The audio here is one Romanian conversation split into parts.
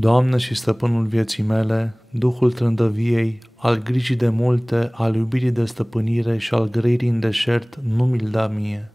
Doamne și stăpânul vieții mele, Duhul trândăviei, al grijii de multe, al iubirii de stăpânire și al grăirii în deșert, nu mi-l da mie.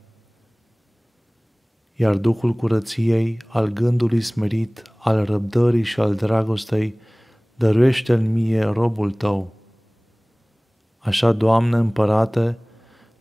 Iar Duhul curăției, al gândului smerit, al răbdării și al dragostei, dăruiește-l mie robul tău. Așa, Doamne, împărate,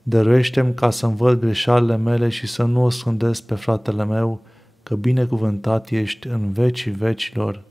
dăruiește-mi ca să-mi văd greșalele mele și să nu o scândesc pe fratele meu, că binecuvântat ești în vecii vecilor.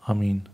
Amin.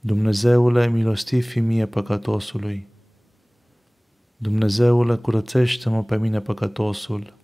Dumnezeule, milostiv fi mie păcătosului. Dumnezeule, curățește-mă pe mine păcătosul.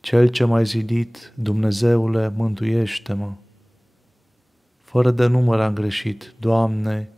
Cel ce m-ai zidit, Dumnezeule, mântuiește-mă. Fără de număr am greșit, Doamne,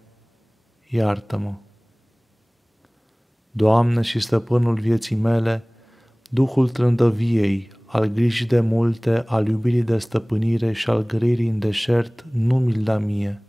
iartă-mă. Doamne și stăpânul vieții mele, Duhul trândăviei, al grijii de multe, al iubirii de stăpânire și al grăirii în deșert, nu mi-l da mie.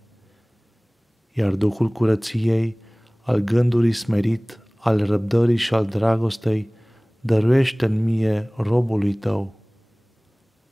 Iar Duhul curăției, al gândului smerit, al răbdării și al dragostei, dăruiește în mie robului tău.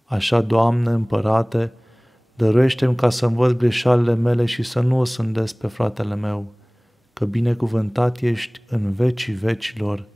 Așa, Doamne, împărate, dăruiește-mi ca să-mi văd greșalele mele și să nu o sândesc pe fratele meu, că binecuvântat ești în vecii vecilor.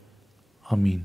Amin.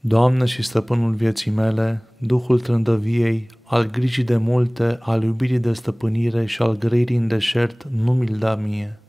Doamne și stăpânul vieții mele, Duhul trândăviei, al grijii de multe, al iubirii de stăpânire și al grăirii în deșert, nu mi-l da mie.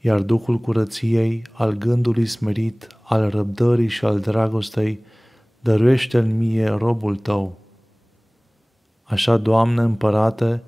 Iar Duhul curăției, al gândului smerit, al răbdării și al dragostei, dăruiește-l mie robul tău. Așa, Doamne, împărate,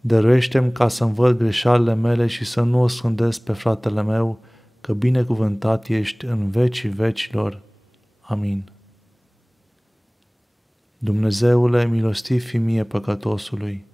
dăruiește-mi ca să-mi văd greșalele mele și să nu o scândesc pe fratele meu, că binecuvântat ești în vecii vecilor. Amin. Dumnezeule, milostiv fi mie păcătosului.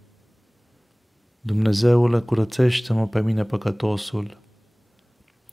Dumnezeule, curățește-mă pe mine păcătosul.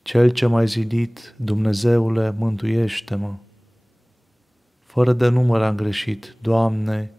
Cel ce m-ai zidit, Dumnezeule, mântuiește-mă. Fără de număr am greșit, Doamne,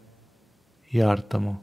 iartă-mă.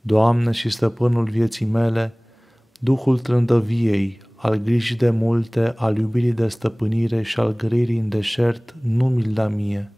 Doamne și stăpânul vieții mele, Duhul trândăviei, al grijii de multe, al iubirii de stăpânire și al grăirii în deșert, nu mi-l da mie.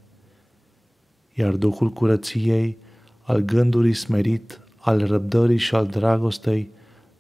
Iar Duhul curăției, al gândului smerit, al răbdării și al dragostei,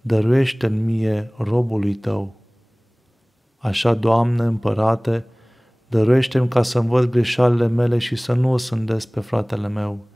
dăruiește în mie robului tău. Așa, Doamne, împărate, dăruiește-mi ca să-mi văd greșalele mele și să nu o sândesc pe fratele meu,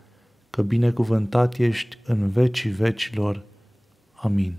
că binecuvântat ești în vecii vecilor. Amin.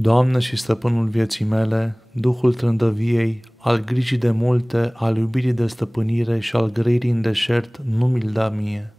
Doamne și stăpânul vieții mele, Duhul trândăviei, al grijii de multe, al iubirii de stăpânire și al grăirii în deșert, nu mi-l da mie.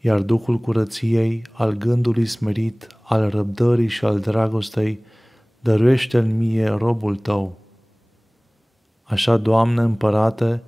Iar Duhul curăției, al gândului smerit, al răbdării și al dragostei, dăruiește-l mie robul tău. Așa, Doamne, împărate,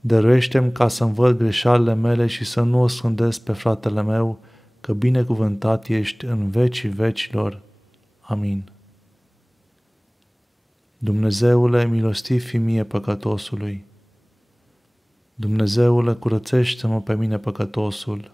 dăruiește-mi ca să-mi văd greșalele mele și să nu o scândesc pe fratele meu, că binecuvântat ești în vecii vecilor. Amin. Dumnezeule, milostiv fi mie păcătosului. Dumnezeule, curățește-mă pe mine păcătosul.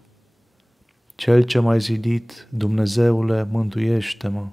Cel ce m-ai zidit, Dumnezeule, mântuiește-mă.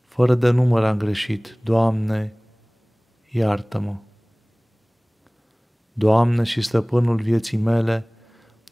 Fără de număr am greșit, Doamne, iartă-mă. Doamne și stăpânul vieții mele,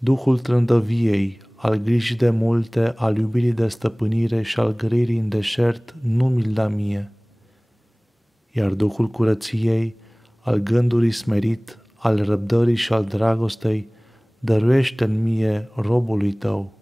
Duhul trândăviei, al grijii de multe, al iubirii de stăpânire și al grăirii în deșert, nu mi-l da mie. Iar Duhul curăției, al gândului smerit, al răbdării și al dragostei, dăruiește în mie robului tău.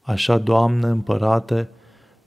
Așa, Doamne, împărate,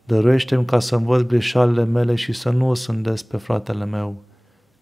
dăruiește-mi ca să-mi văd greșalele mele și să nu o sândesc pe fratele meu,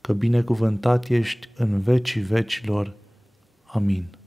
că binecuvântat ești în vecii vecilor. Amin.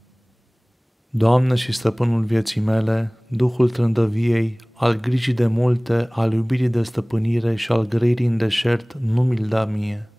Doamne și stăpânul vieții mele, Duhul trândăviei, al grijii de multe, al iubirii de stăpânire și al grăirii în deșert, nu mi-l da mie.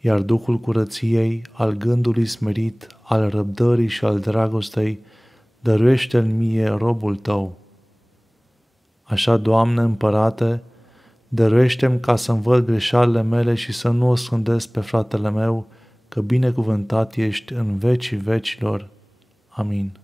Iar Duhul curăției, al gândului smerit, al răbdării și al dragostei, dăruiește-l mie robul tău. Așa, Doamne, împărate, dăruiește-mi ca să-mi văd greșalele mele și să nu o scândesc pe fratele meu, că binecuvântat ești în vecii vecilor. Amin.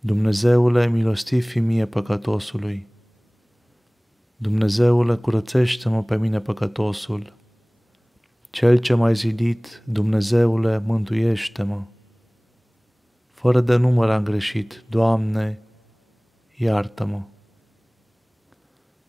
Dumnezeule, milostiv fi mie păcătosului. Dumnezeule, curățește-mă pe mine păcătosul. Cel ce m-ai zidit, Dumnezeule, mântuiește-mă. Fără de număr am greșit, Doamne, iartă-mă.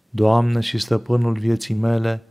Doamne și stăpânul vieții mele,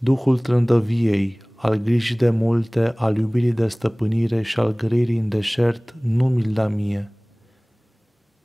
Duhul trândăviei, al grijii de multe, al iubirii de stăpânire și al grăirii în deșert, nu mi-l da mie.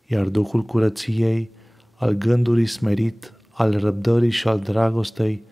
Iar Duhul curăției, al gândului smerit, al răbdării și al dragostei,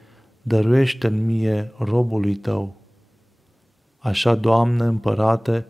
dăruiește în mie robului tău. Așa, Doamne, împărate,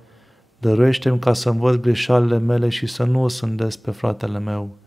dăruiește-mi ca să învăț greșalele mele și să nu o sândesc pe fratele meu,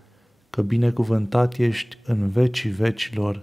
că binecuvântat ești în vecii vecilor.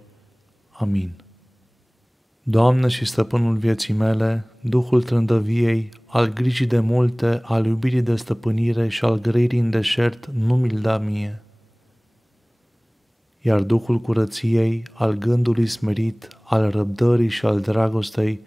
Amin. Doamne și stăpânul vieții mele, Duhul trândăviei, al grijii de multe, al iubirii de stăpânire și al grăirii în deșert, nu mi-l da mie. Iar Duhul curăției, al gândului smerit, al răbdării și al dragostei,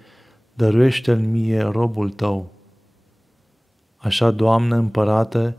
dăruiește-l mie robul tău. Așa, Doamne, împărate,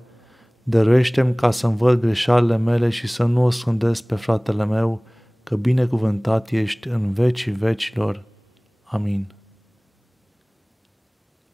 dăruiește-mi ca să-mi văd greșalele mele și să nu o scândesc pe fratele meu, că binecuvântat ești în vecii vecilor. Amin.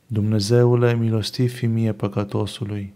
Dumnezeule, milostiv fi mie păcătosului.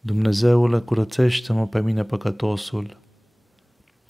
Dumnezeule, curățește-mă pe mine păcătosul.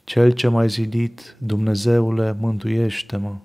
Cel ce m-ai zidit, Dumnezeule, mântuiește-mă.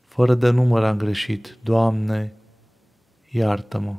Fără de număr am greșit, Doamne, iartă-mă.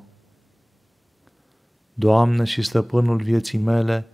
Doamne și stăpânul vieții mele,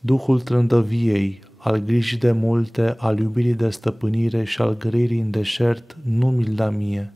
Duhul trândăviei, al grijii de multe, al iubirii de stăpânire și al grăirii în deșert, nu mi-l da mie.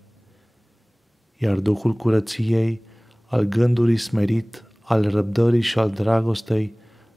Iar Duhul curăției, al gândului smerit, al răbdării și al dragostei,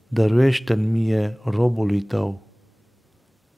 dăruiește în mie robului tău.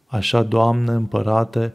Așa, Doamne, împărate,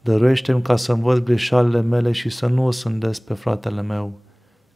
dăruiește-mi ca să-mi văd greșalele mele și să nu o sândesc pe fratele meu,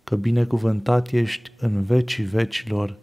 că binecuvântat ești în vecii vecilor.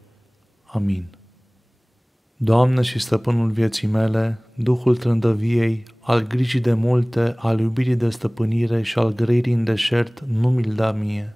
Amin. Doamne și stăpânul vieții mele, Duhul trândăviei, al grijii de multe, al iubirii de stăpânire și al grăirii în deșert, nu mi-l da mie.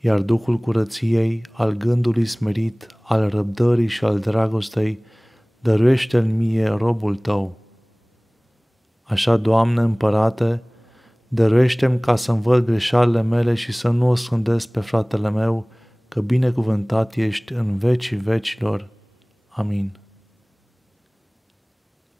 Iar Duhul curăției, al gândului smerit, al răbdării și al dragostei, dăruiește-l mie robul tău. Așa, Doamne, împărate, dăruiește-mi ca să-mi văd greșalele mele și să nu o scândesc pe fratele meu, că binecuvântat ești în vecii vecilor. Amin.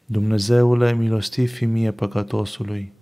Dumnezeule, milostiv fi mie păcătosului.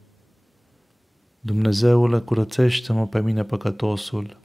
Dumnezeule, curățește-mă pe mine păcătosul.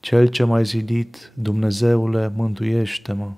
Cel ce m-ai zidit, Dumnezeule, mântuiește-mă.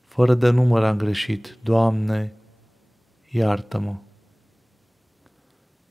Fără de număr am greșit, Doamne, iartă-mă.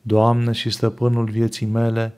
Doamne și stăpânul vieții mele,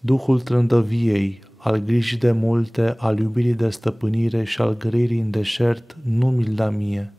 Duhul trândăviei, al grijii de multe, al iubirii de stăpânire și al grăirii în deșert, nu mi-l da mie.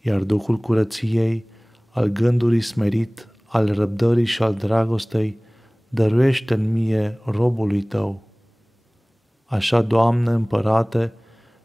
Iar Duhul curăției, al gândului smerit, al răbdării și al dragostei, dăruiește în mie robului tău. Așa, Doamne, împărate,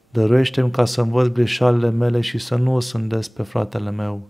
dăruiește-mi ca să-mi văd greșalele mele și să nu o sândesc pe fratele meu,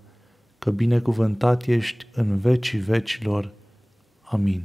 că binecuvântat ești în vecii vecilor. Amin.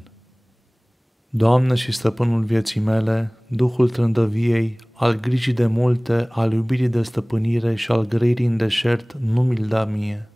Doamne și stăpânul vieții mele, Duhul trândăviei, al grijii de multe, al iubirii de stăpânire și al grăirii în deșert, nu mi-l da mie.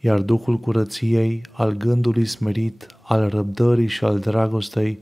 Iar Duhul curăției, al gândului smerit, al răbdării și al dragostei,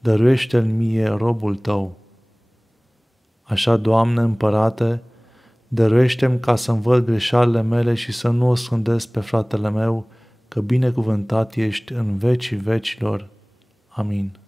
dăruiește-l mie robul tău. Așa, Doamne, împărate, dăruiește-mi ca să-mi văd greșalele mele și să nu o scândesc pe fratele meu, că binecuvântat ești în vecii vecilor. Amin.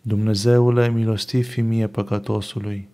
Dumnezeule, milostiv fi mie păcătosului.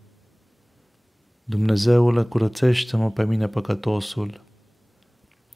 Dumnezeule, curățește-mă pe mine păcătosul.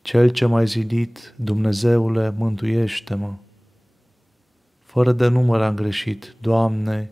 Cel ce m-ai zidit, Dumnezeule, mântuiește-mă. Fără de număr am greșit, Doamne,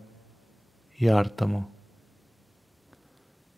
iartă-mă.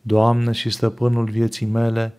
Doamne și stăpânul vieții mele,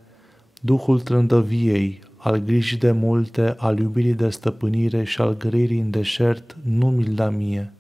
Duhul trândăviei, al grijii de multe, al iubirii de stăpânire și al grăirii în deșert, nu mi-l da mie.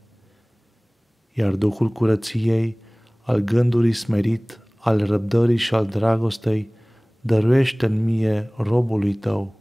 Iar Duhul curăției, al gândului smerit, al răbdării și al dragostei, dăruiește în mie robului tău.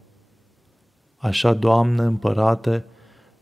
Așa, Doamne, împărate,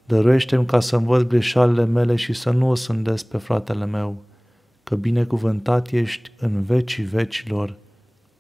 dăruiește-mi ca să-mi văd greșalele mele și să nu o sândesc pe fratele meu, că binecuvântat ești în vecii vecilor.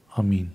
Amin.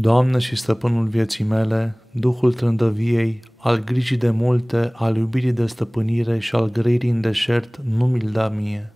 Doamne și stăpânul vieții mele, Duhul trândăviei, al grijii de multe, al iubirii de stăpânire și al grăirii în deșert, nu mi-l da mie.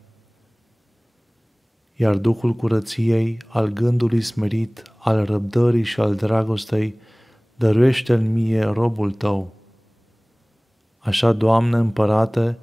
Iar Duhul curăției, al gândului smerit, al răbdării și al dragostei, dăruiește-l mie robul tău. Așa, Doamne, împărate,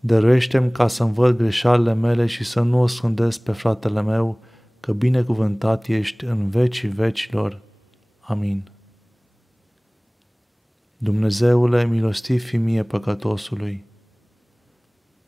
dăruiește-mi ca să-mi văd greșalele mele și să nu o scândesc pe fratele meu, că binecuvântat ești în vecii vecilor. Amin. Dumnezeule, milostiv fi mie păcătosului.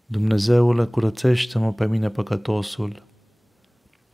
Dumnezeule, curățește-mă pe mine păcătosul.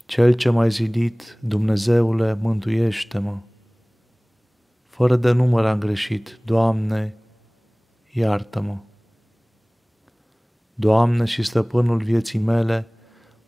Cel ce m-ai zidit, Dumnezeule, mântuiește-mă. Fără de număr am greșit, Doamne, iartă-mă. Doamne și stăpânul vieții mele,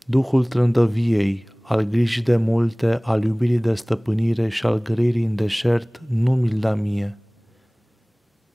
Duhul trândăviei, al grijii de multe, al iubirii de stăpânire și al grăirii în deșert, nu mi-l da mie.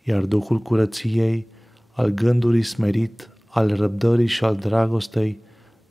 Iar Duhul curăției, al gândului smerit, al răbdării și al dragostei,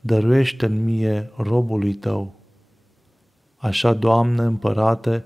dăruiește în mie robului tău. Așa, Doamne, împărate,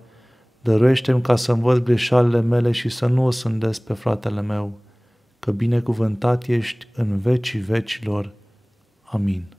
dăruiește-mi ca să-mi văd greșalele mele și să nu o sândesc pe fratele meu, că binecuvântat ești în vecii vecilor. Amin.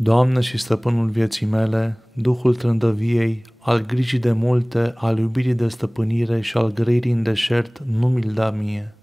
Doamne și stăpânul vieții mele, Duhul trândăviei, al grijii de multe, al iubirii de stăpânire și al grăirii în deșert, nu mi-l da mie.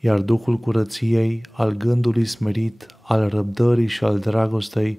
Iar Duhul curăției, al gândului smerit, al răbdării și al dragostei,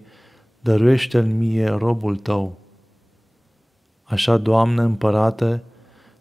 dăruiește-l mie robul tău. Așa, Doamne, împărate,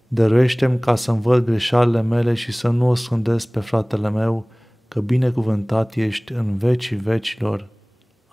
dăruiește-mi ca să-mi văd greșalele mele și să nu o scândesc pe fratele meu, că binecuvântat ești în vecii vecilor.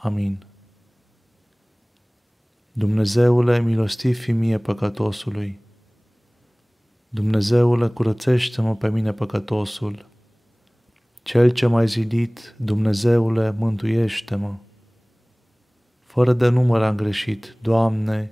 Amin. Dumnezeule, milostiv fi mie păcătosului. Dumnezeule, curățește-mă pe mine păcătosul. Cel ce m-ai zidit, Dumnezeule, mântuiește-mă. Fără de număr am greșit, Doamne,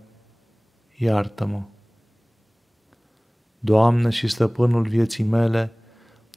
iartă-mă. Doamne și stăpânul vieții mele,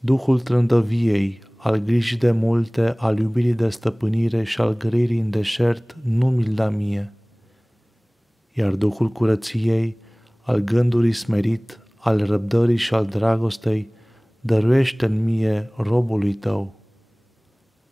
Duhul trândăviei, al grijii de multe, al iubirii de stăpânire și al grăirii în deșert, nu mi-l da mie. Iar Duhul curăției, al gândului smerit, al răbdării și al dragostei, dăruiește în mie robului tău.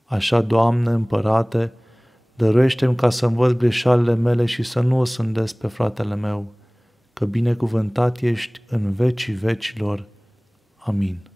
Așa, Doamne, împărate, dăruiește-mi ca să văd greșalele mele și să nu o sândesc pe fratele meu, că binecuvântat ești în vecii vecilor. Amin.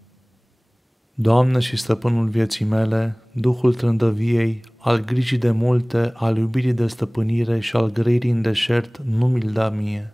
Doamne și stăpânul vieții mele, Duhul trândăviei, al grijii de multe, al iubirii de stăpânire și al grăirii în deșert, nu mi-l da mie.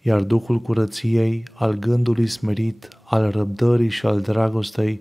Iar Duhul curăției, al gândului smerit, al răbdării și al dragostei,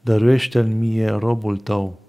dăruiește-l mie robul tău.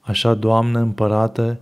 Așa, Doamne, împărate,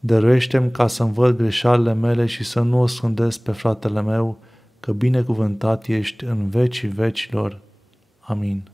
dăruiește-mi ca să-mi văd greșalele mele și să nu o scândesc pe fratele meu, că binecuvântat ești în vecii vecilor. Amin.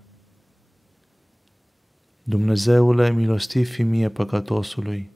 Dumnezeule, milostiv fi mie păcătosului.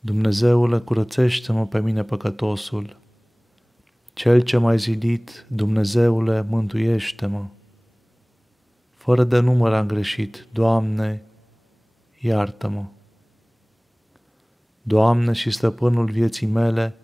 Dumnezeule, curățește-mă pe mine păcătosul. Cel ce m-ai zidit, Dumnezeule, mântuiește-mă. Fără de număr am greșit, Doamne, iartă-mă. Doamne și stăpânul vieții mele,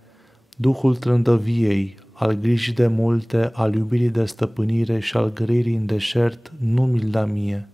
Duhul trândăviei, al grijii de multe, al iubirii de stăpânire și al grăirii în deșert, nu mi-l da mie.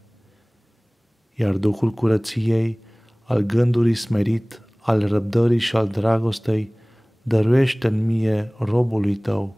Iar Duhul curăției, al gândului smerit, al răbdării și al dragostei, dăruiește în mie robului tău.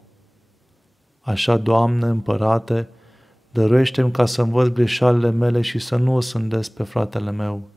Așa, Doamne, împărate, dăruiește-mi ca să-mi văd greșalele mele și să nu o sândesc pe fratele meu,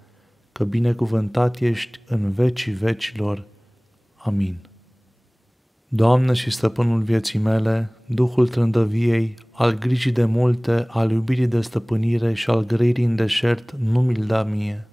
că binecuvântat ești în vecii vecilor. Amin. Doamne și stăpânul vieții mele, Duhul trândăviei, al grijii de multe, al iubirii de stăpânire și al grăirii în deșert, nu mi-l da mie.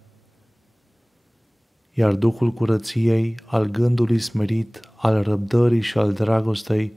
Iar Duhul curăției, al gândului smerit, al răbdării și al dragostei,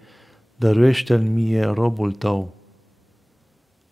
dăruiește-l mie robul tău.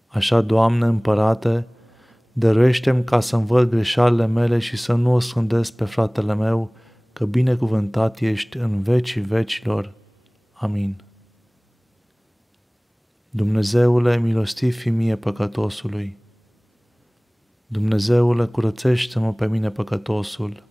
Așa, Doamne, împărate, dăruiește-mi ca să-mi văd greșalele mele și să nu o scândesc pe fratele meu, că binecuvântat ești în vecii vecilor. Amin. Dumnezeule, milostiv fi mie păcătosului. Dumnezeule, curățește-mă pe mine păcătosul.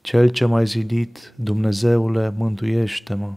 Cel ce m-ai zidit, Dumnezeule, mântuiește-mă.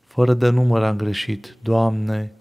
Fără de număr am greșit, Doamne,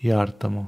iartă-mă.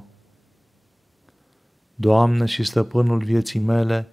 Doamne și stăpânul vieții mele,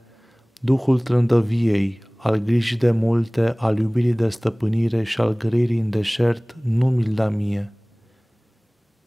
Duhul trândăviei, al grijii de multe, al iubirii de stăpânire și al grăirii în deșert, nu mi-l da mie.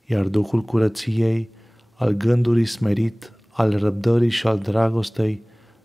Iar Duhul curăției, al gândului smerit, al răbdării și al dragostei,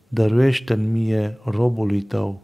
dăruiește în mie robului tău.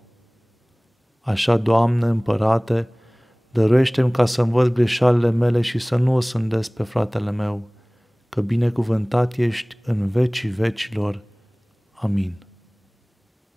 Așa, Doamne, împărate, dăruiește-mi ca să-mi văd greșalele mele și să nu o sândesc pe fratele meu, că binecuvântat ești în vecii vecilor. Amin.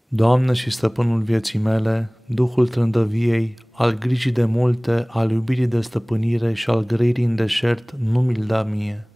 Doamne și stăpânul vieții mele, Duhul trândăviei, al grijii de multe, al iubirii de stăpânire și al grăirii în deșert, nu mi-l da mie.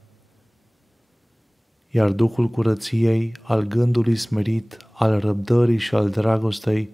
Iar Duhul curăției, al gândului smerit, al răbdării și al dragostei,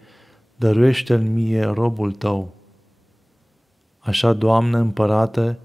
dăruiește în mie robul tău. Așa, Doamne împărate,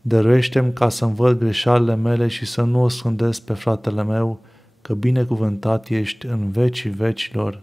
dăruiește-mi ca să-mi văd greșalele mele și să nu o scândesc pe fratele meu, că binecuvântat ești în vecii vecilor.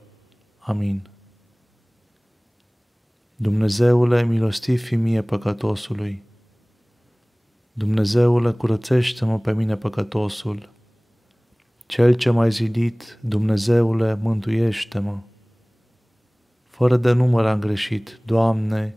Amin. Dumnezeule, milostiv fi mie păcătosului. Dumnezeule, curățește-mă pe mine păcătosul. Cel ce m-ai zidit, Dumnezeule, mântuiește-mă. Fără de număr am greșit, Doamne,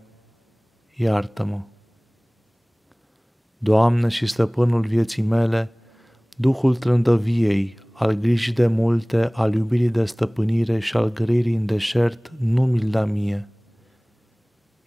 iartă-mă. Doamne și stăpânul vieții mele, Duhul trândăviei, al grijii de multe, al iubirii de stăpânire și al grăirii în deșert, nu mi-l da mie.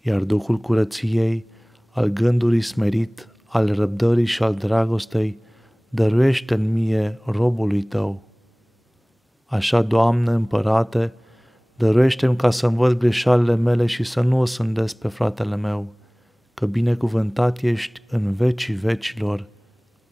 Iar Duhul curăției, al gândului smerit, al răbdării și al dragostei, dăruiește în mie robului tău. Așa, Doamne, împărate, dăruiește-mi ca să-mi văd greșalele mele și să nu o sândesc pe fratele meu, că binecuvântat ești în vecii vecilor.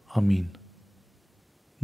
Amin.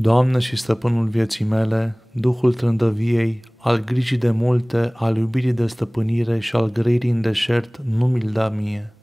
Doamne și stăpânul vieții mele, Duhul trândăviei, al grijii de multe, al iubirii de stăpânire și al grăirii în deșert, nu mi-l da mie.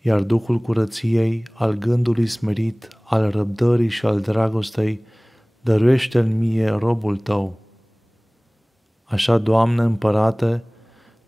Iar Duhul curăției, al gândului smerit, al răbdării și al dragostei, dăruiește în mie robul tău. Așa, Doamne împărate,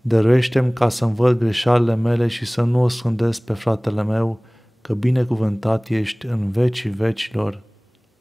dăruiește-mi ca să-mi văd greșalele mele și să nu o scândesc pe fratele meu, că binecuvântat ești în vecii vecilor.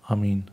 Amin.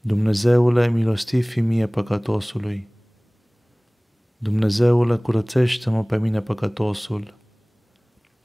Dumnezeule, milostiv fi mie păcătosului. Dumnezeule, curățește-mă pe mine păcătosul.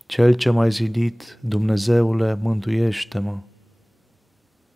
Cel ce m-ai zidit, Dumnezeule, mântuiește-mă.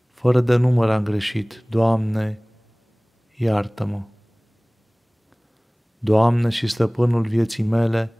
Fără de număr am greșit, Doamne, iartă-mă. Doamne și stăpânul vieții mele,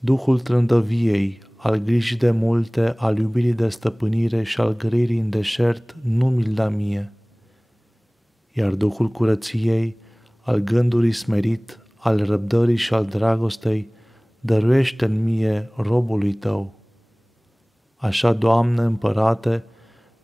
Duhul trândăviei, al grijii de multe, al iubirii de stăpânire și al grăirii în deșert, nu mi-l da mie. Iar Duhul curăției, al gândului smerit, al răbdării și al dragostei, dăruiește în mie robului tău. Așa, Doamne, împărate,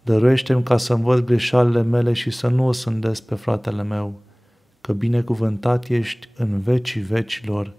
dăruiește-mi ca să-mi văd greșalele mele și să nu o sândesc pe fratele meu, că binecuvântat ești în vecii vecilor.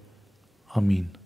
Amin.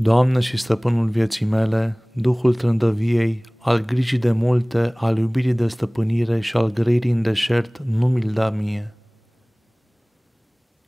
Doamne și stăpânul vieții mele, Duhul trândăviei, al grijii de multe, al iubirii de stăpânire și al grăirii în deșert, nu mi-l da mie.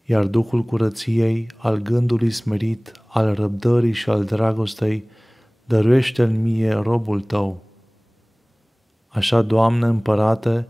Iar Duhul curăției, al gândului smerit, al răbdării și al dragostei, dăruiește în mie robul tău. Așa, Doamne împărate,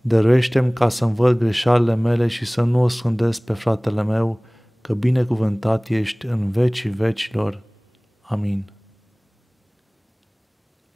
dăruiește-mi ca să-mi văd greșalele mele și să nu o scândesc pe fratele meu, că binecuvântat ești în vecii vecilor. Amin.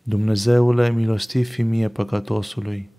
Dumnezeule, milostiv fi mie păcătosului.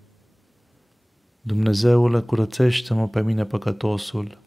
Dumnezeule, curățește-mă pe mine păcătosul.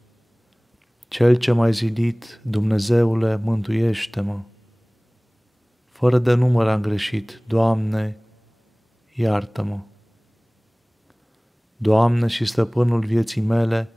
Cel ce m-ai zidit, Dumnezeule, mântuiește-mă. Fără de număr am greșit, Doamne, iartă-mă. Doamne și stăpânul vieții mele,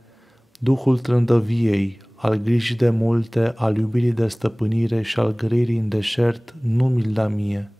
Duhul trândăviei, al grijii de multe, al iubirii de stăpânire și al grăirii în deșert, nu mi-l da mie.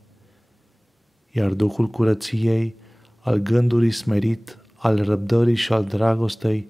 Iar Duhul curăției, al gândului smerit, al răbdării și al dragostei,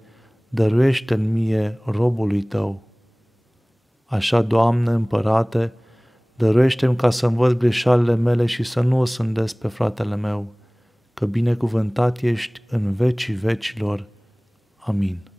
dăruiește în mie robului tău. Așa, Doamne, împărate, dăruiește-mi ca să-mi văd greșalele mele și să nu o sândesc pe fratele meu, că binecuvântat ești în vecii vecilor. Amin.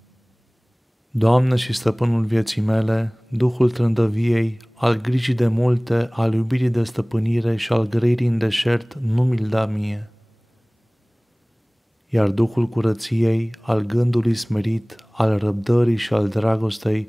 Doamne și stăpânul vieții mele, Duhul trândăviei, al grijii de multe, al iubirii de stăpânire și al grăirii în deșert, nu mi-l da mie. Iar Duhul curăției, al gândului smerit, al răbdării și al dragostei,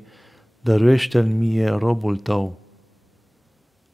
dăruiește-l mie robul tău.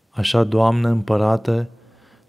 Așa, Doamne, împărate,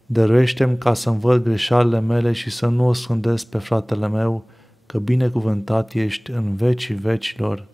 dăruiește-mi ca să-mi văd greșalele mele și să nu o scândesc pe fratele meu, că binecuvântat ești în vecii vecilor.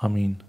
Amin.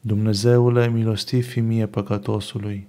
Dumnezeule, milostiv fi mie păcătosului.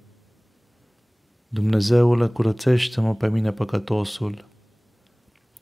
Dumnezeule, curățește-mă pe mine păcătosul.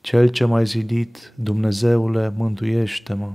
Cel ce m-ai zidit, Dumnezeule, mântuiește-mă.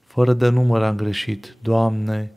Fără de număr am greșit, Doamne,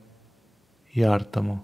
iartă-mă.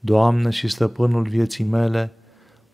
Doamne și stăpânul vieții mele,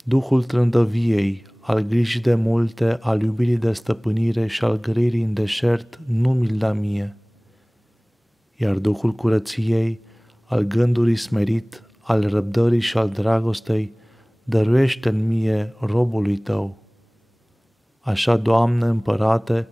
Duhul trândăviei, al grijii de multe, al iubirii de stăpânire și al grăirii în deșert, nu mi-l da mie. Iar Duhul curăției, al gândului smerit, al răbdării și al dragostei, dăruiește în mie robului tău. Așa, Doamne, împărate,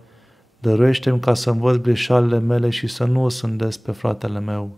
dăruiește-mi ca să-mi văd greșalele mele și să nu o sândesc pe fratele meu,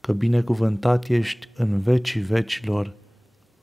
că binecuvântat ești în vecii vecilor.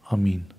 Amin.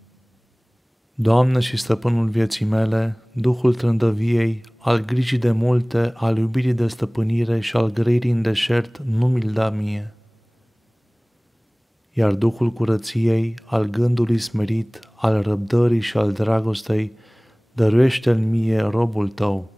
Doamne și stăpânul vieții mele, Duhul trândăviei, al grijii de multe, al iubirii de stăpânire și al grăirii în deșert, nu mi-l da mie. Iar Duhul curăției, al gândului smerit, al răbdării și al dragostei, dăruiește-l mie robul tău.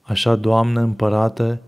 Așa, Doamne, împărate,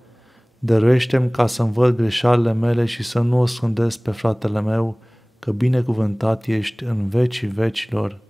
dăruiește-mi ca să-mi văd greșalele mele și să nu o scândesc pe fratele meu, că binecuvântat ești în vecii vecilor.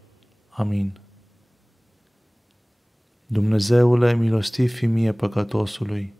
Amin. Dumnezeule, milostiv fi mie păcătosului.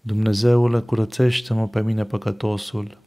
Dumnezeule, curățește-mă pe mine păcătosul.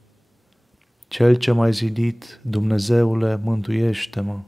Cel ce m-ai zidit, Dumnezeule, mântuiește-mă.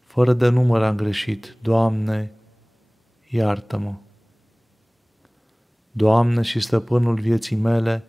Fără de număr am greșit, Doamne, iartă-mă. Doamne și stăpânul vieții mele,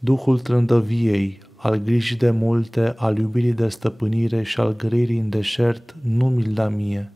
Duhul trândăviei, al grijii de multe, al iubirii de stăpânire și al grăirii în deșert, nu mi-l da mie.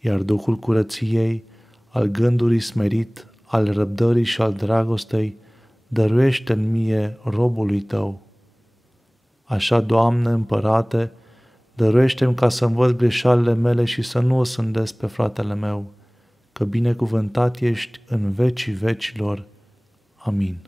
Iar Duhul curăției, al gândului smerit, al răbdării și al dragostei, dăruiește în mie robului tău. Așa, Doamne, împărate, dăruiește-mi ca să-mi văd greșalele mele și să nu o sândesc pe fratele meu, că binecuvântat ești în vecii vecilor. Amin.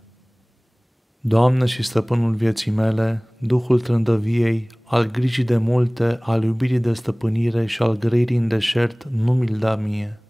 Doamne și stăpânul vieții mele, Duhul trândăviei, al grijii de multe, al iubirii de stăpânire și al grăirii în deșert, nu mi-l da mie.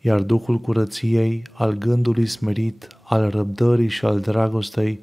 Iar Duhul curăției, al gândului smerit, al răbdării și al dragostei,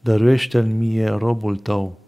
dăruiește-l mie robul tău.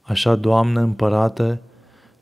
Așa, Doamne, împărate,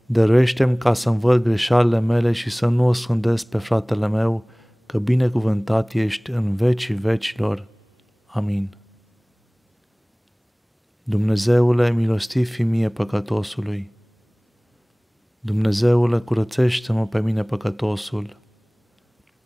dăruiește-mi ca să-mi văd greșalele mele și să nu o scândesc pe fratele meu, că binecuvântat ești în vecii vecilor. Amin. Dumnezeule, milostiv fi mie păcătosului. Dumnezeule, curățește-mă pe mine păcătosul.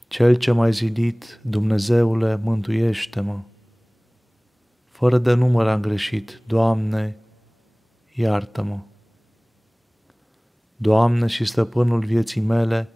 Cel ce m-ai zidit, Dumnezeule, mântuiește-mă. Fără de număr am greșit, Doamne, iartă-mă. Doamne și stăpânul vieții mele,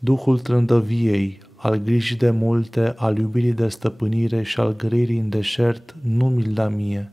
Duhul trândăviei, al grijii de multe, al iubirii de stăpânire și al grăirii în deșert, nu mi-l da mie.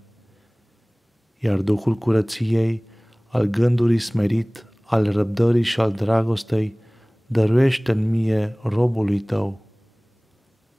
Iar Duhul curăției, al gândului smerit, al răbdării și al dragostei, dăruiește în mie robului tău.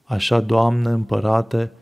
Așa, Doamne, împărate,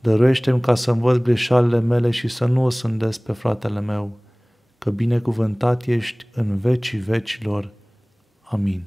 dăruiește-mi ca să-mi văd greșalele mele și să nu o sândesc pe fratele meu, că binecuvântat ești în vecii vecilor. Amin.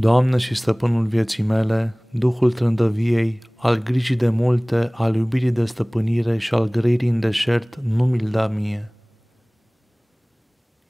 Doamne și stăpânul vieții mele, Duhul trândăviei, al grijii de multe, al iubirii de stăpânire și al grăirii în deșert, nu mi-l da mie.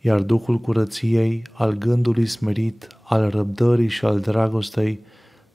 Iar Duhul curăției, al gândului smerit, al răbdării și al dragostei,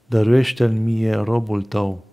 dăruiește-l mie robul tău.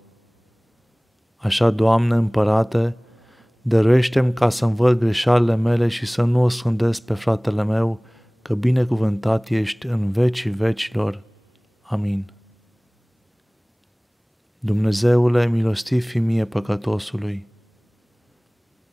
Așa, Doamne, împărate, dăruiește-mi ca să-mi văd greșalele mele și să nu o scândesc pe fratele meu, că binecuvântat ești în vecii vecilor. Amin. Dumnezeule, milostiv fi mie păcătosului.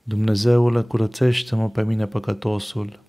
Dumnezeule, curățește-mă pe mine păcătosul.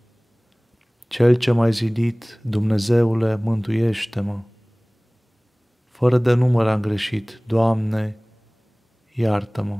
Cel ce m-ai zidit, Dumnezeule, mântuiește-mă. Fără de număr am greșit, Doamne, iartă-mă.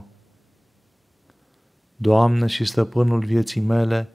Doamne și stăpânul vieții mele,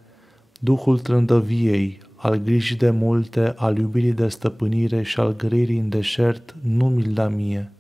Duhul trândăviei, al grijii de multe, al iubirii de stăpânire și al grăirii în deșert, nu mi-l da mie.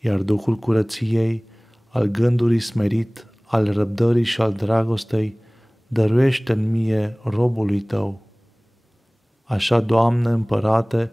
Iar Duhul curăției, al gândului smerit, al răbdării și al dragostei, dăruiește în mie robului tău. Așa, Doamne, împărate,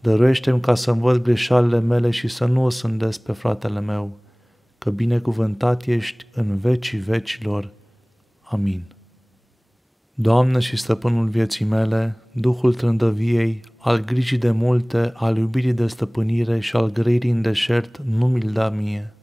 dăruiește-mi ca să-mi văd greșalele mele și să nu o sândesc pe fratele meu, că binecuvântat ești în vecii vecilor. Amin. Doamne și stăpânul vieții mele, Duhul trândăviei, al grijii de multe, al iubirii de stăpânire și al grăirii în deșert, nu mi-l da mie.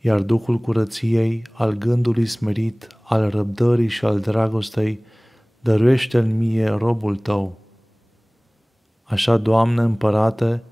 Iar Duhul curăției, al gândului smerit, al răbdării și al dragostei, dăruiește în mie robul tău. Așa, Doamne împărate,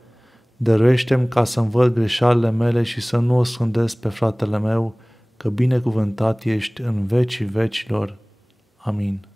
dăruiește-mi ca să-mi văd greșalele mele și să nu o scândesc pe fratele meu, că binecuvântat ești în vecii vecilor. Amin.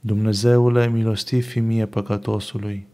Dumnezeule, milostiv fi mie păcătosului.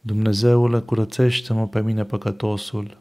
Dumnezeule, curățește-mă pe mine păcătosul.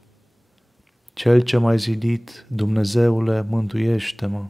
Cel ce m-ai zidit, Dumnezeule, mântuiește-mă.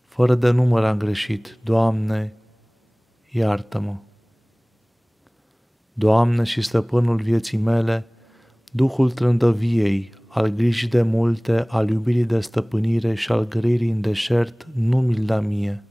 Fără de număr am greșit, Doamne, iartă-mă. Doamne și stăpânul vieții mele, Duhul trândăviei, al grijii de multe, al iubirii de stăpânire și al grăirii în deșert, nu mi-l da mie.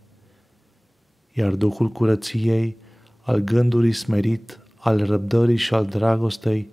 Iar Duhul curăției, al gândului smerit, al răbdării și al dragostei,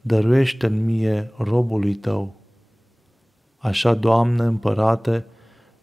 dăruiește în mie robului tău. Așa, Doamne, împărate,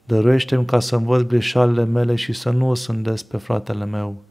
dăruiește-mi ca să-mi văd greșalele mele și să nu o sândesc pe fratele meu,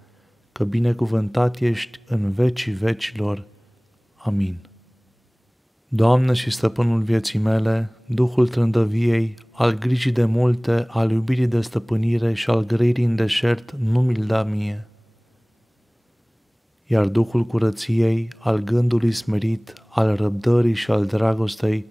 că binecuvântat ești în vecii vecilor. Amin. Doamne și stăpânul vieții mele, Duhul trândăviei, al grijii de multe, al iubirii de stăpânire și al grăirii în deșert, nu mi-l da mie. Iar Duhul curăției, al gândului smerit, al răbdării și al dragostei,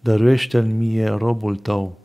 dăruiește în mie robul tău.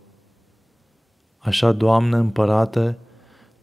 Așa, Doamne împărate,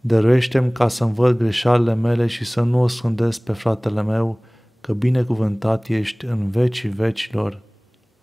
dăruiește-mi ca să-mi văd greșalele mele și să nu o scândesc pe fratele meu, că binecuvântat ești în vecii vecilor.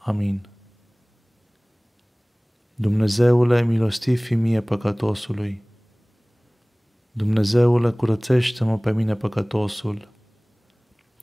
Amin. Dumnezeule, milostiv fi mie păcătosului. Dumnezeule, curățește-mă pe mine păcătosul.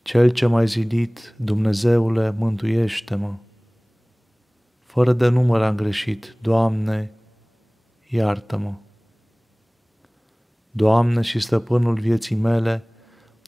Cel ce m-ai zidit, Dumnezeule, mântuiește-mă. Fără de număr am greșit, Doamne, iartă-mă. Doamne și stăpânul vieții mele,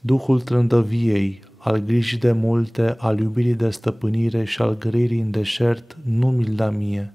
Duhul trândăviei, al grijii de multe, al iubirii de stăpânire și al grăirii în deșert, nu mi-l da mie.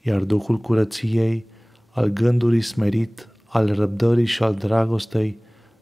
Iar Duhul curăției, al gândului smerit, al răbdării și al dragostei,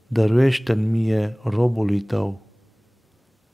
dăruiește în mie robului tău.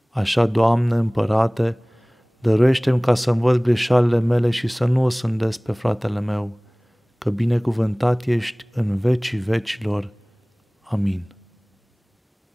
Așa, Doamne, împărate, dăruiește-mi ca să-mi văd greșalele mele și să nu o sândesc pe fratele meu, că binecuvântat ești în vecii vecilor. Amin.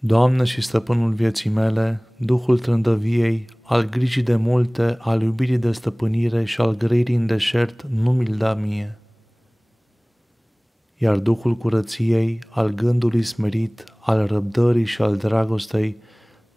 Doamne și stăpânul vieții mele, Duhul trândăviei, al grijii de multe, al iubirii de stăpânire și al grăirii în deșert, nu mi-l da mie. Iar Duhul curăției, al gândului smerit, al răbdării și al dragostei,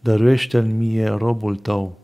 dăruiește în mie robul tău.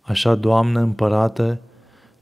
Așa, Doamne împărate,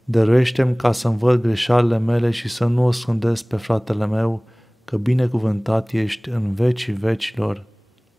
dăruiește-mi ca să-mi văd greșalele mele și să nu o scândesc pe fratele meu, că binecuvântat ești în vecii vecilor.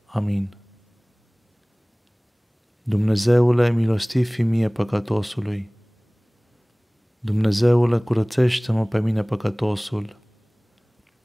Amin. Dumnezeule, milostiv fi mie păcătosului. Dumnezeule, curățește-mă pe mine păcătosul.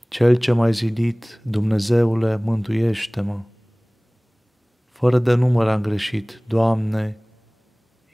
Cel ce m-ai zidit, Dumnezeule, mântuiește-mă. Fără de număr am greșit, Doamne,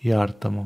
iartă-mă.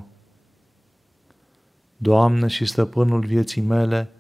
Doamne și stăpânul vieții mele,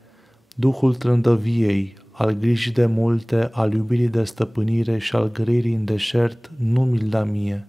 Duhul trândăviei, al grijii de multe, al iubirii de stăpânire și al grăirii în deșert, nu mi-l da mie.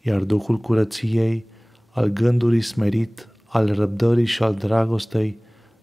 Iar Duhul curăției, al gândului smerit, al răbdării și al dragostei,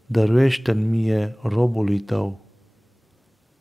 dăruiește în mie robului tău.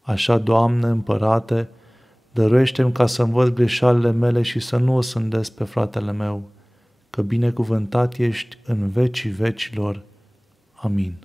Așa, Doamne, împărate, dăruiește-mi ca să-mi văd greșalele mele și să nu o sândesc pe fratele meu, că binecuvântat ești în vecii vecilor. Amin.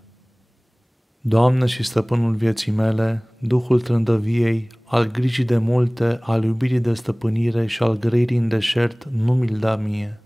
Doamne și stăpânul vieții mele, Duhul trândăviei, al grijii de multe, al iubirii de stăpânire și al grăirii în deșert, nu mi-l da mie.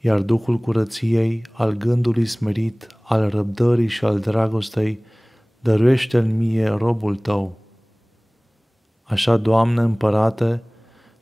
Iar Duhul curăției, al gândului smerit, al răbdării și al dragostei, dăruiește-l mie robul tău. Așa, Doamne, împărate,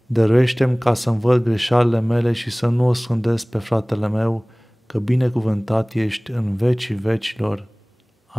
dăruiește-mi ca să-mi văd greșalele mele și să nu o scândesc pe fratele meu, că binecuvântat ești în vecii vecilor.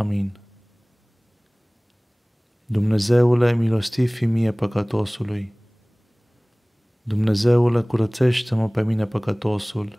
Amin. Dumnezeule, milostiv fi mie păcătosului. Dumnezeule, curățește-mă pe mine păcătosul.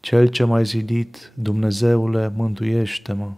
Cel ce m-ai zidit, Dumnezeule, mântuiește-mă.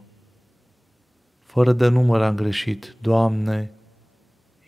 Fără de număr am greșit, Doamne,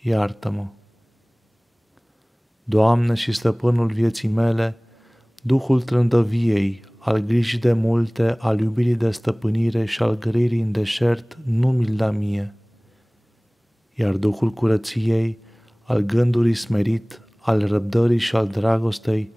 iartă-mă. Doamne și stăpânul vieții mele, Duhul trândăviei, al grijii de multe, al iubirii de stăpânire și al grăirii în deșert, nu mi-l da mie. Iar Duhul curăției, al gândului smerit, al răbdării și al dragostei,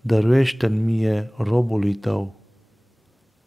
dăruiește în mie robului tău.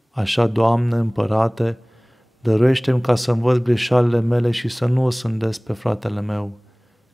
Așa, Doamne, împărate, dăruiește-mi ca să-mi văd greșalele mele și să nu o sândesc pe fratele meu,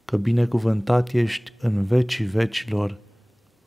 că binecuvântat ești în vecii vecilor.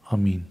Amin.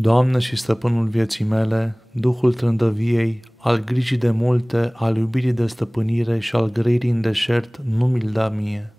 Doamne și stăpânul vieții mele, Duhul trândăviei, al grijii de multe, al iubirii de stăpânire și al grăirii în deșert, nu mi-l da mie.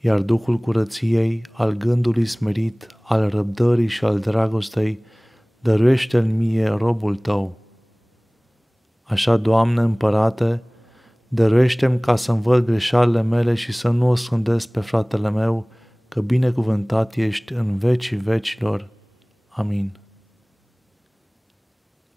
Iar Duhul curăției, al gândului smerit, al răbdării și al dragostei, dăruiește-l mie robul tău. Așa, Doamne, împărate, dăruiește-mi ca să-mi văd greșalele mele și să nu o scândesc pe fratele meu, că binecuvântat ești în vecii vecilor. Amin.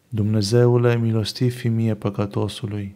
Dumnezeule, milostiv fi mie păcătosului.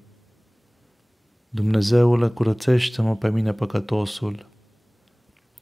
Dumnezeule, curățește-mă pe mine păcătosul.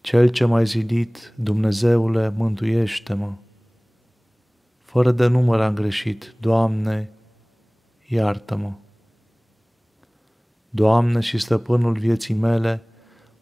Cel ce m-ai zidit, Dumnezeule, mântuiește-mă. Fără de număr am greșit, Doamne, iartă-mă. Doamne și stăpânul vieții mele,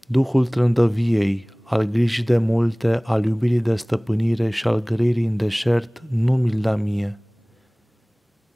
Duhul trândăviei, al grijii de multe, al iubirii de stăpânire și al grăirii în deșert, nu mi-l da mie.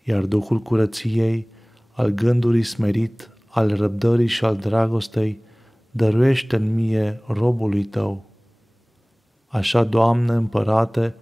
Iar Duhul curăției, al gândului smerit, al răbdării și al dragostei, dăruiește în mie robului tău. Așa, Doamne, împărate,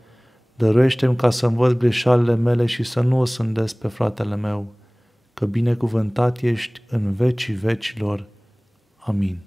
dăruiește-mi ca să-mi văd greșalele mele și să nu o sândesc pe fratele meu, că binecuvântat ești în vecii vecilor. Amin.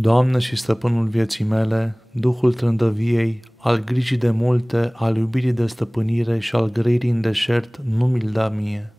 Doamne și stăpânul vieții mele, Duhul trândăviei, al grijii de multe, al iubirii de stăpânire și al grăirii în deșert, nu mi-l da mie.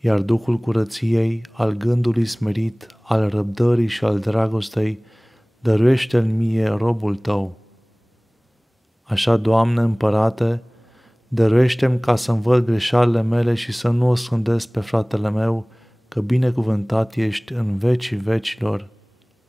Iar Duhul curăției, al gândului smerit, al răbdării și al dragostei, dăruiește-l mie robul tău. Așa, Doamne, împărate, dăruiește-mi ca să-mi văd greșalele mele și să nu o scândesc pe fratele meu, că binecuvântat ești în vecii vecilor.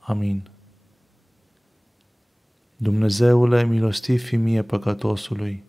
Amin. Dumnezeule, milostiv fi mie păcătosului.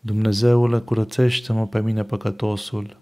Dumnezeule, curățește-mă pe mine păcătosul.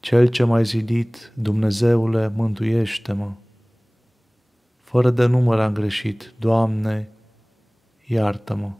Cel ce m-ai zidit, Dumnezeule, mântuiește-mă. Fără de număr am greșit, Doamne, iartă-mă.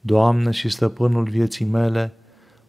Doamne și stăpânul vieții mele,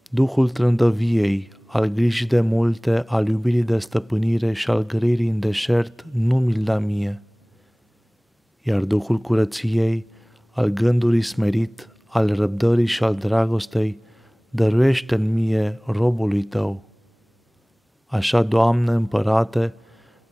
Duhul trândăviei, al grijii de multe, al iubirii de stăpânire și al grăirii în deșert, nu mi-l da mie. Iar Duhul curăției, al gândului smerit, al răbdării și al dragostei, dăruiește în mie robului tău. Așa, Doamne, împărate,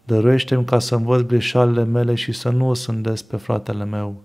dăruiește-mi ca să-mi văd greșalele mele și să nu o sândesc pe fratele meu,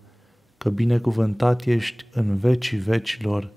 că binecuvântat ești în vecii vecilor.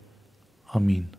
Amin.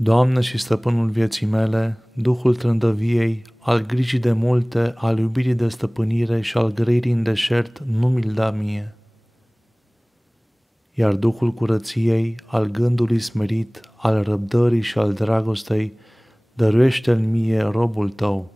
Doamne și stăpânul vieții mele, Duhul trândăviei, al grijii de multe, al iubirii de stăpânire și al grăirii în deșert, nu mi-l da mie. Iar Duhul curăției, al gândului smerit, al răbdării și al dragostei, dăruiește-l mie robul tău.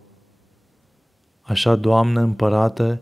Așa, Doamne, împărate,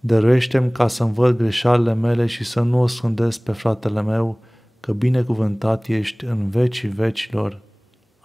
dăruiește-mi ca să-mi văd greșalele mele și să nu o scândesc pe fratele meu, că binecuvântat ești în vecii vecilor.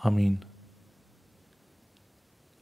Amin.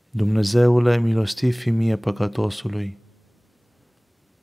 Dumnezeule, milostiv fi mie păcătosului.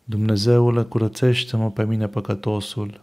Dumnezeule, curățește-mă pe mine păcătosul.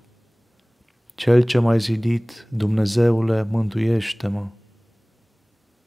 Cel ce m-ai zidit, Dumnezeule, mântuiește-mă.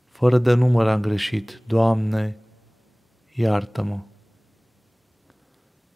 Fără de număr am greșit, Doamne, iartă-mă.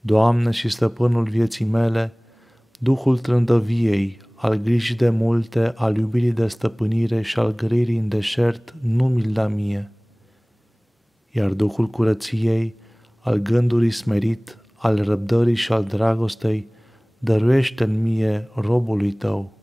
Doamne și stăpânul vieții mele, Duhul trândăviei, al grijii de multe, al iubirii de stăpânire și al grăirii în deșert, nu mi-l da mie. Iar Duhul curăției, al gândului smerit, al răbdării și al dragostei, dăruiește în mie robului tău.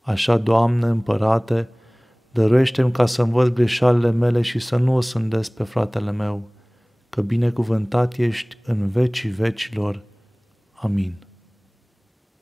Așa, Doamne, împărate, dăruiește-mi ca să învăț greșalele mele și să nu o sândesc pe fratele meu, că binecuvântat ești în vecii vecilor. Amin.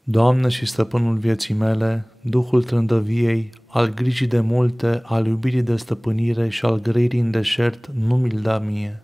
Doamne și stăpânul vieții mele, Duhul trândăviei, al grijii de multe, al iubirii de stăpânire și al grăirii în deșert, nu mi-l da mie.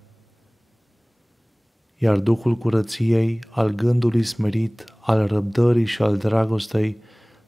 Iar Duhul curăției, al gândului smerit, al răbdării și al dragostei,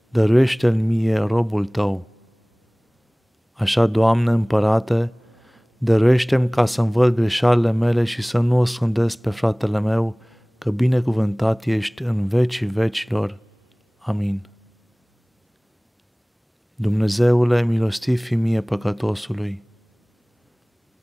dăruiește în mie robul tău. Așa, Doamne, împărate, dăruiește-mi ca să-mi văd greșalele mele și să nu o scândesc pe fratele meu, că binecuvântat ești în vecii vecilor. Amin. Dumnezeule, milostiv fi mie păcătosului.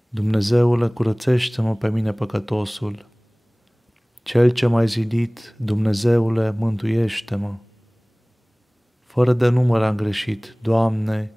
Dumnezeule, curățește-mă pe mine păcătosul. Cel ce m-ai zidit, Dumnezeule, mântuiește-mă. Fără de număr am greșit, Doamne,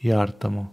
iartă-mă.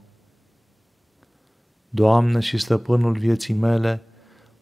Doamne și stăpânul vieții mele,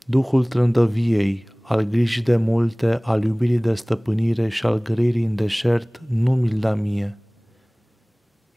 Duhul trândăviei, al grijii de multe, al iubirii de stăpânire și al grăirii în deșert, nu mi-l da mie.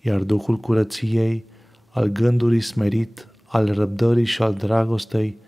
Iar Duhul curăției, al gândului smerit, al răbdării și al dragostei,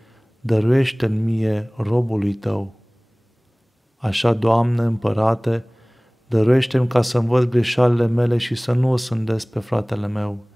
dăruiește în mie robului tău. Așa, Doamne, împărate, dăruiește-mi ca să învăț greșalele mele și să nu o sândesc pe fratele meu,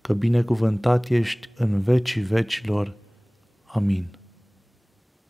că binecuvântat ești în vecii vecilor. Amin.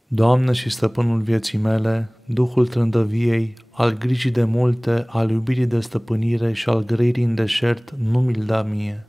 Doamne și stăpânul vieții mele, Duhul trândăviei, al grijii de multe, al iubirii de stăpânire și al grăirii în deșert, nu mi-l da mie.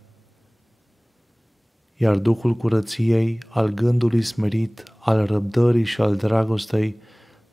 Iar Duhul curăției, al gândului smerit, al răbdării și al dragostei,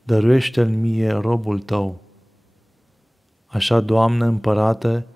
dăruiește în mie robul tău. Așa, Doamne, împărate,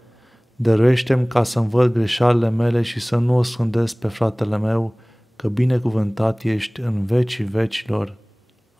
dăruiește-mi ca să-mi văd greșalele mele și să nu o scândesc pe fratele meu, că binecuvântat ești în vecii vecilor.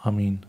Amin.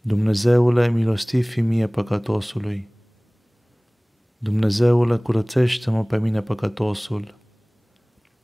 Dumnezeule, milostiv fi mie păcătosului. Dumnezeule, curățește-mă pe mine păcătosul.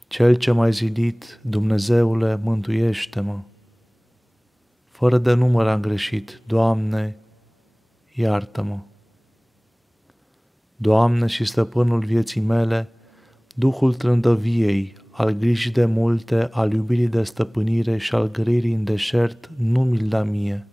Cel ce m-ai zidit, Dumnezeule, mântuiește-mă. Fără de număr am greșit, Doamne, iartă-mă. Doamne și stăpânul vieții mele, Duhul trândăviei, al grijii de multe, al iubirii de stăpânire și al grăirii în deșert, nu mi-l da mie.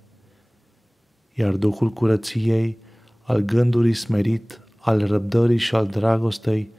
Iar Duhul curăției, al gândului smerit, al răbdării și al dragostei,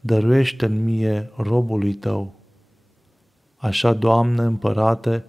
dăruiește în mie robului tău. Așa, Doamne, împărate,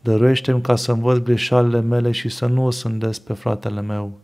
dăruiește-mi ca să văd greșalele mele și să nu o sândesc pe fratele meu,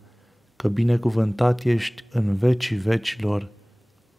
că binecuvântat ești în vecii vecilor.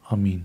Amin.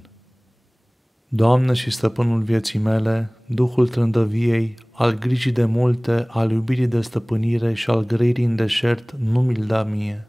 Doamne și stăpânul vieții mele, Duhul trândăviei, al grijii de multe, al iubirii de stăpânire și al grăirii în deșert, nu mi-l da mie.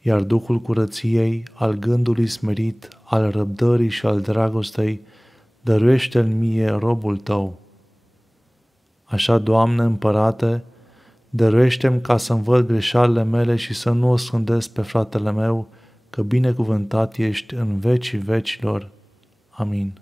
Iar Duhul curăției, al gândului smerit, al răbdării și al dragostei, dăruiește în mie robul tău. Așa, Doamne, împărate, dăruiește-mi ca să-mi văd greșalele mele și să nu o scândesc pe fratele meu, că binecuvântat ești în vecii vecilor. Amin.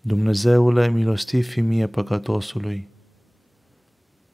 Dumnezeule, milostiv fi mie păcătosului.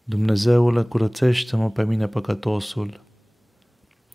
Dumnezeule, curățește-mă pe mine păcătosul.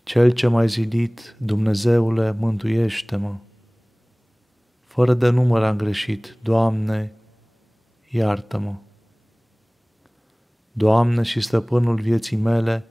Cel ce m-ai zidit, Dumnezeule, mântuiește-mă. Fără de număr am greșit, Doamne, iartă-mă. Doamne și stăpânul vieții mele,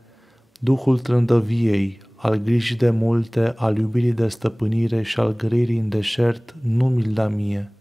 Duhul trândăviei, al grijii de multe, al iubirii de stăpânire și al grăirii în deșert, nu mi-l da mie.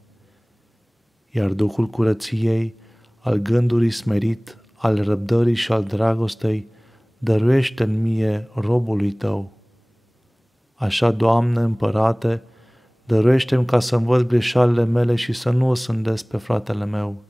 Iar Duhul curăției, al gândului smerit, al răbdării și al dragostei, dăruiește în mie robului tău. Așa, Doamne, împărate, dăruiește-mi ca să-mi văd greșalele mele și să nu o sândesc pe fratele meu,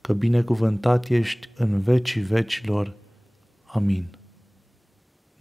că binecuvântat ești în vecii vecilor. Amin.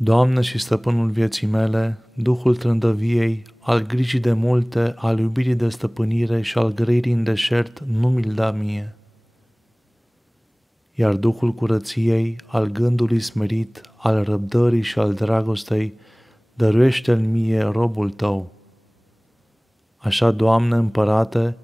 Doamne și stăpânul vieții mele, Duhul trândăviei, al grijii de multe, al iubirii de stăpânire și al grăirii în deșert, nu mi-l da mie. Iar Duhul curăției, al gândului smerit, al răbdării și al dragostei, dăruiește-l mie robul tău. Așa, Doamne, împărate,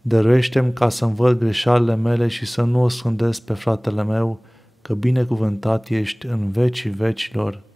dăruiește-mi ca să-mi văd greșalele mele și să nu o scândesc pe fratele meu, că binecuvântat ești în vecii vecilor.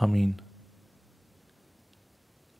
Amin.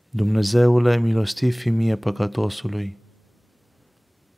Dumnezeule, milostiv fi mie păcătosului.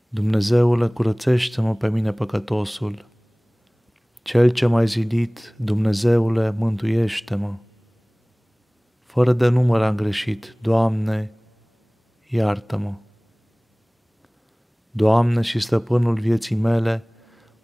Dumnezeule, curățește-mă pe mine păcătosul. Cel ce m-ai zidit, Dumnezeule, mântuiește-mă. Fără de număr am greșit, Doamne, iartă-mă. Doamne și stăpânul vieții mele,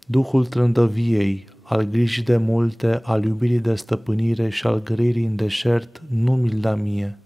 Duhul trândăviei, al grijii de multe, al iubirii de stăpânire și al grăirii în deșert, nu mi-l da mie.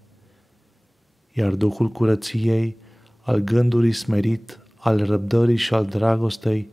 Iar Duhul curăției, al gândului smerit, al răbdării și al dragostei,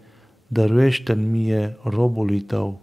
dăruiește în mie robului tău.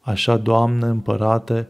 Așa, Doamne, împărate,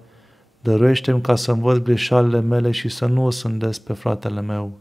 dăruiește-mi ca să-mi văd greșalele mele și să nu o sândesc pe fratele meu,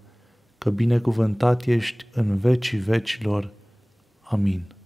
că binecuvântat ești în vecii vecilor. Amin.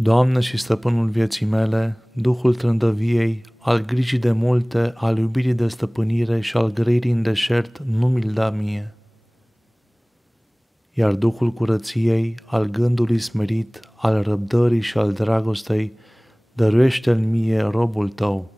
Doamne și stăpânul vieții mele, Duhul trândăviei, al grijii de multe, al iubirii de stăpânire și al grăirii în deșert, nu mi-l da mie. Iar Duhul curăției, al gândului smerit, al răbdării și al dragostei, dăruiește-l mie robul tău.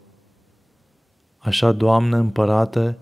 Așa, Doamne, împărate,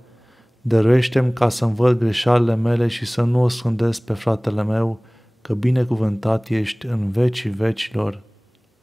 dăruiește-mi ca să-mi văd greșalele mele și să nu o scândesc pe fratele meu, că binecuvântat ești în vecii vecilor.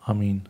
Amin.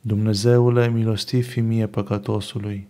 Dumnezeule, milostiv fi mie păcătosului.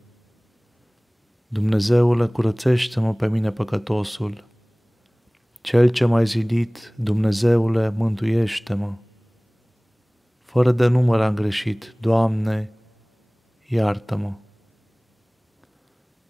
Dumnezeule, curățește-mă pe mine păcătosul. Cel ce m-ai zidit, Dumnezeule, mântuiește-mă. Fără de număr am greșit, Doamne, iartă-mă.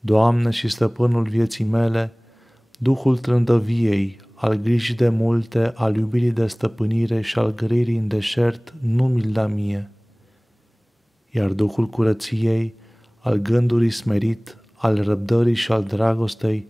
Doamne și stăpânul vieții mele, Duhul trândăviei, al grijii de multe, al iubirii de stăpânire și al grăirii în deșert, nu mi-l da mie. Iar Duhul curăției, al gândului smerit, al răbdării și al dragostei,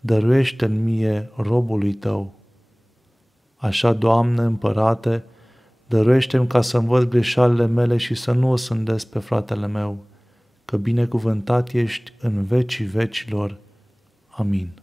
dăruiește în mie robului tău. Așa, Doamne, împărate, dăruiește-mi ca să-mi văd greșalele mele și să nu o sândesc pe fratele meu, că binecuvântat ești în vecii vecilor. Amin.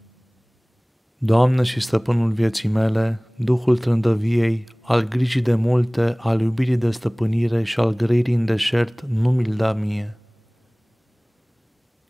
Doamne și stăpânul vieții mele, Duhul trândăviei, al grijii de multe, al iubirii de stăpânire și al grăirii în deșert, nu mi-l da mie.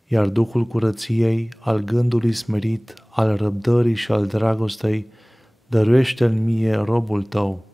Iar Duhul curăției, al gândului smerit, al răbdării și al dragostei, dăruiește-l mie robul tău.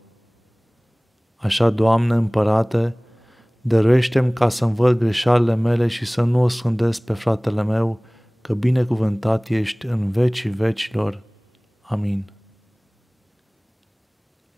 Așa, Doamne, împărate, dăruiește-mi ca să-mi văd greșalele mele și să nu o scândesc pe fratele meu, că binecuvântat ești în vecii vecilor. Amin.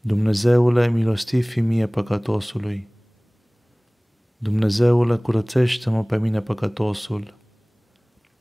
Dumnezeule, milostiv fi mie păcătosului. Dumnezeule, curățește-mă pe mine păcătosul.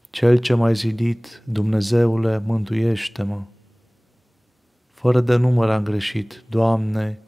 Cel ce m-ai zidit, Dumnezeule, mântuiește-mă. Fără de număr am greșit, Doamne,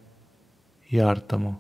iartă-mă.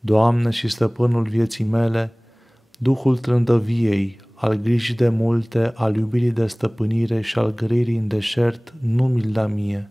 Doamne și stăpânul vieții mele, Duhul trândăviei, al grijii de multe, al iubirii de stăpânire și al grăirii în deșert, nu mi-l da mie.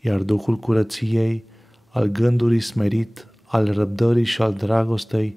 Iar Duhul curăției, al gândului smerit, al răbdării și al dragostei,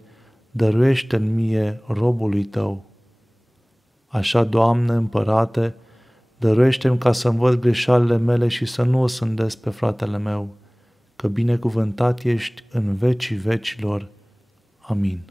dăruiește în mie robului tău. Așa, Doamne, împărate, dăruiește-mi ca să-mi văd greșalele mele și să nu o sândesc pe fratele meu, că binecuvântat ești în vecii vecilor. Amin.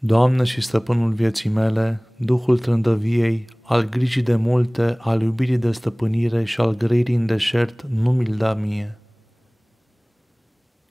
Doamne și stăpânul vieții mele, Duhul trândăviei, al grijii de multe, al iubirii de stăpânire și al grăirii în deșert, nu mi-l da mie.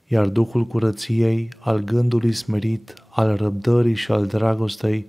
Iar Duhul curăției, al gândului smerit, al răbdării și al dragostei,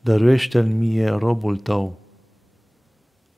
dăruiește-l mie robul tău.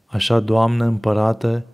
Așa, Doamne, împărate,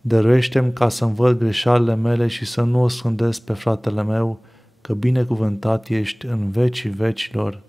dăruiește-mi ca să-mi văd greșalele mele și să nu o scândesc pe fratele meu, că binecuvântat ești în vecii vecilor.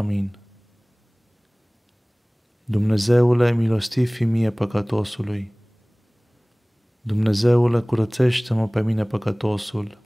Amin. Dumnezeule, milostiv fi mie păcătosului. Dumnezeule, curățește-mă pe mine păcătosul.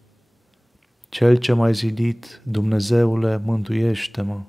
Cel ce m-ai zidit, Dumnezeule, mântuiește-mă.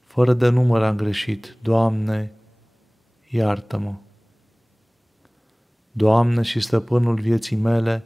Fără de număr am greșit, Doamne, iartă-mă. Doamne și stăpânul vieții mele,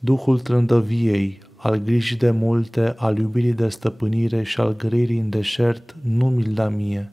Duhul trândăviei, al grijii de multe, al iubirii de stăpânire și al grăirii în deșert, nu mi-l da mie.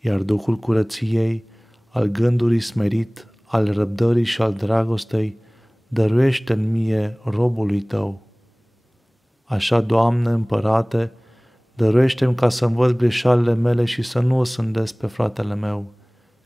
Iar Duhul curăției, al gândului smerit, al răbdării și al dragostei, dăruiește în mie robului tău. Așa, Doamne, împărate, dăruiește-mi ca să-mi văd greșalele mele și să nu o sândesc pe fratele meu,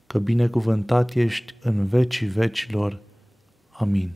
că binecuvântat ești în vecii vecilor. Amin.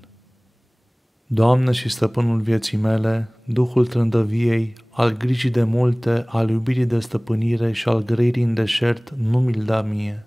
Doamne și stăpânul vieții mele, Duhul trândăviei, al grijii de multe, al iubirii de stăpânire și al grăirii în deșert, nu mi-l da mie.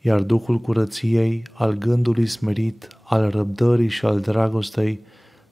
Iar Duhul curăției, al gândului smerit, al răbdării și al dragostei,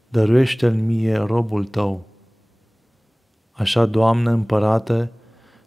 dăruiește-l mie robul tău. Așa, Doamne împărate,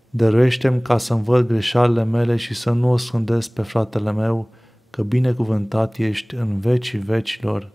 dăruiește-mi ca să-mi văd greșalele mele și să nu o scândesc pe fratele meu, că binecuvântat ești în vecii vecilor.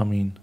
Amin.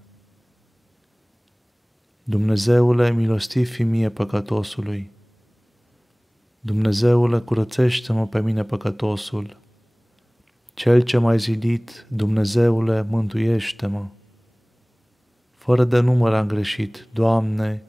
Dumnezeule, milostiv fi mie păcătosului. Dumnezeule, curățește-mă pe mine păcătosul. Cel ce m-ai zidit, Dumnezeule, mântuiește-mă. Fără de număr am greșit, Doamne,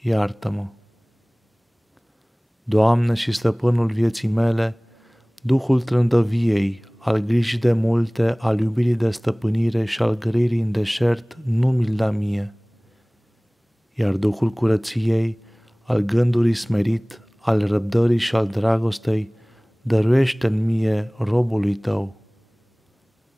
iartă-mă. Doamne și stăpânul vieții mele, Duhul trândăviei, al grijii de multe, al iubirii de stăpânire și al grăirii în deșert, nu mi-l da mie. Iar Duhul curăției, al gândului smerit, al răbdării și al dragostei, dăruiește în mie robului tău.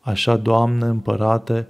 Așa, Doamne, împărate,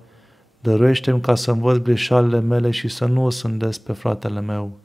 dăruiește-mi ca să-mi văd greșalele mele și să nu o sândesc pe fratele meu,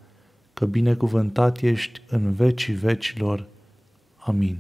că binecuvântat ești în vecii vecilor. Amin.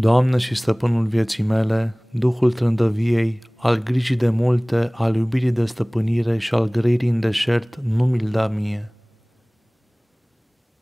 Doamne și stăpânul vieții mele, Duhul trândăviei, al grijii de multe, al iubirii de stăpânire și al grăirii în deșert, nu mi-l da mie.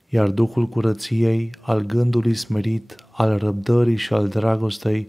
Iar Duhul curăției, al gândului smerit, al răbdării și al dragostei,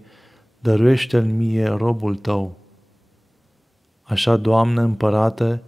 dăruiește în mie robul tău. Așa, Doamne împărate,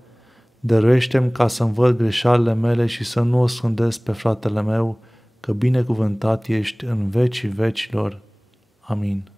dăruiește-mi ca să-mi văd greșalele mele și să nu o scândesc pe fratele meu, că binecuvântat ești în vecii vecilor. Amin.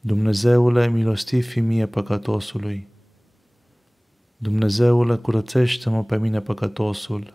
Dumnezeule, milostiv fi mie păcătosului. Dumnezeule, curățește-mă pe mine păcătosul.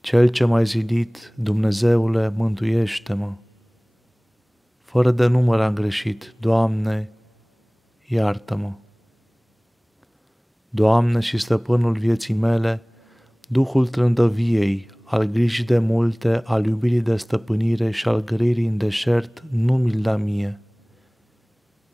Cel ce m-ai zidit, Dumnezeule, mântuiește-mă. Fără de număr am greșit, Doamne, iartă-mă. Doamne și stăpânul vieții mele, Duhul trândăviei, al grijii de multe, al iubirii de stăpânire și al grăirii în deșert, nu mi-l da mie.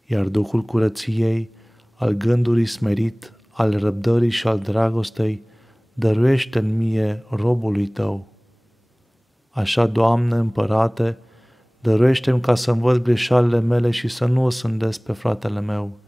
Iar Duhul curăției, al gândului smerit, al răbdării și al dragostei, dăruiește în mie robului tău. Așa, Doamne, împărate, dăruiește-mi ca să-mi văd greșalele mele și să nu o sândesc pe fratele meu,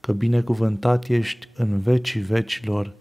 că binecuvântat ești în vecii vecilor.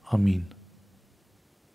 Amin.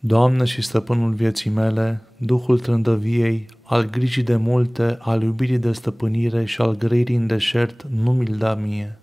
Doamne și stăpânul vieții mele, Duhul trândăviei, al grijii de multe, al iubirii de stăpânire și al grăirii în deșert, nu mi-l da mie.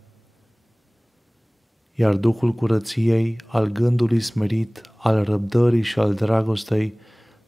Iar Duhul curăției, al gândului smerit, al răbdării și al dragostei,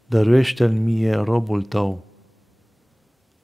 dăruiește în mie robul tău.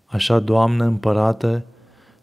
Așa, Doamne împărate,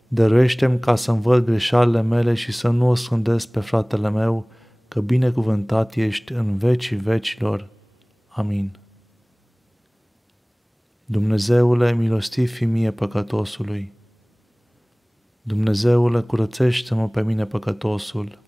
dăruiește-mi ca să-mi văd greșalele mele și să nu o scândesc pe fratele meu, că binecuvântat ești în vecii vecilor. Amin. Dumnezeule, milostiv fi mie păcătosului. Dumnezeule, curățește-mă pe mine păcătosul.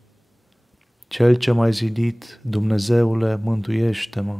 Cel ce m-ai zidit, Dumnezeule, mântuiește-mă.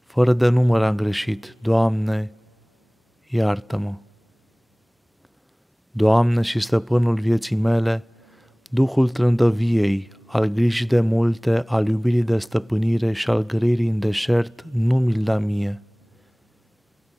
Fără de număr am greșit, Doamne, iartă-mă. Doamne și stăpânul vieții mele, Duhul trândăviei, al grijii de multe, al iubirii de stăpânire și al grăirii în deșert, nu mi-l da mie.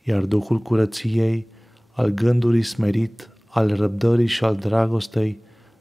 Iar Duhul curăției, al gândului smerit, al răbdării și al dragostei,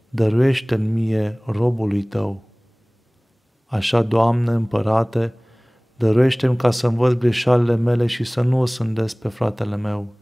dăruiește în mie robului tău. Așa, Doamne, împărate, dăruiește-mi ca să-mi văd greșalele mele și să nu o sândesc pe fratele meu,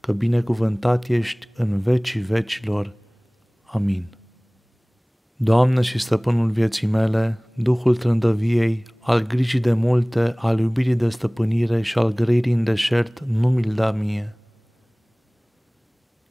că binecuvântat ești în vecii vecilor. Amin. Doamne și stăpânul vieții mele, Duhul trândăviei, al grijii de multe, al iubirii de stăpânire și al grăirii în deșert, nu mi-l da mie.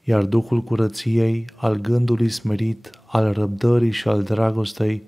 Iar Duhul curăției, al gândului smerit, al răbdării și al dragostei,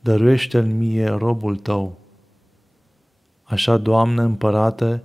dăruiește-l mie robul tău. Așa, Doamne, împărate,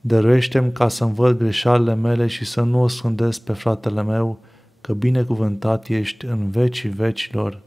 dăruiește-mi ca să-mi văd greșalele mele și să nu o scândesc pe fratele meu, că binecuvântat ești în vecii vecilor.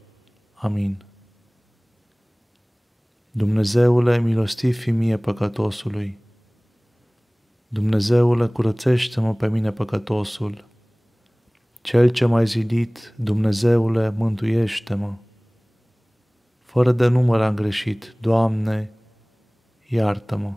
Amin. Dumnezeule, milostiv fi mie păcătosului. Dumnezeule, curățește-mă pe mine păcătosul. Cel ce m-ai zidit, Dumnezeule, mântuiește-mă. Fără de număr am greșit, Doamne, iartă-mă.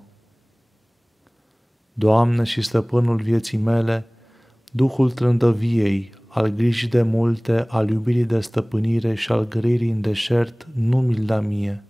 Doamne și stăpânul vieții mele, Duhul trândăviei, al grijii de multe, al iubirii de stăpânire și al grăirii în deșert, nu mi-l da mie.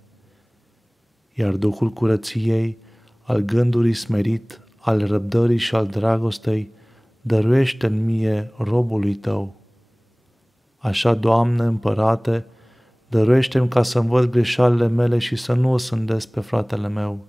Iar Duhul curăției, al gândului smerit, al răbdării și al dragostei, dăruiește în mie robului tău. Așa, Doamne, împărate, dăruiește-mi ca să-mi văd greșalele mele și să nu o sândesc pe fratele meu,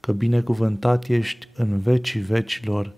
că binecuvântat ești în vecii vecilor.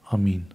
Amin.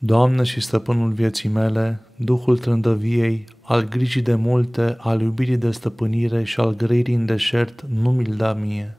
Doamne și stăpânul vieții mele, Duhul trândăviei, al grijii de multe, al iubirii de stăpânire și al grăirii în deșert, nu mi-l da mie.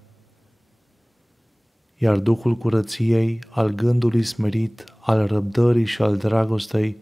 Iar Duhul curăției, al gândului smerit, al răbdării și al dragostei,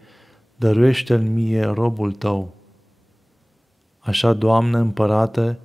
dăruiește-l mie robul tău. Așa, Doamne, împărate,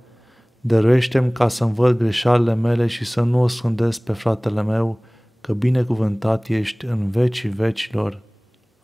dăruiește-mi ca să-mi văd greșalele mele și să nu o scândesc pe fratele meu, că binecuvântat ești în vecii vecilor.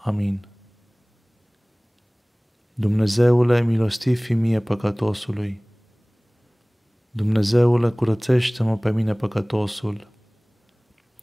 Amin. Dumnezeule, milostiv fi mie păcătosului. Dumnezeule, curățește-mă pe mine păcătosul.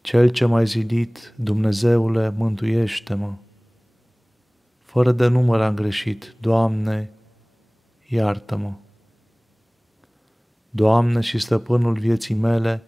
Cel ce m-ai zidit, Dumnezeule, mântuiește-mă. Fără de număr am greșit, Doamne, iartă-mă. Doamne și stăpânul vieții mele,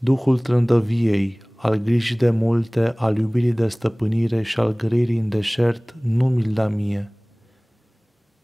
Duhul trândăviei, al grijii de multe, al iubirii de stăpânire și al grăirii în deșert, nu mi-l da mie.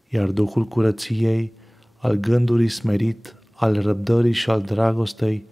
Iar Duhul curăției, al gândului smerit, al răbdării și al dragostei,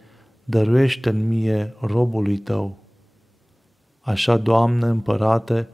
dăruiește în mie robului tău. Așa, Doamne, împărate,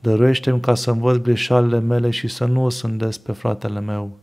dăruiește-mi ca să-mi văd greșalele mele și să nu o sândesc pe fratele meu,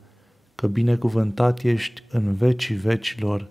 că binecuvântat ești în vecii vecilor.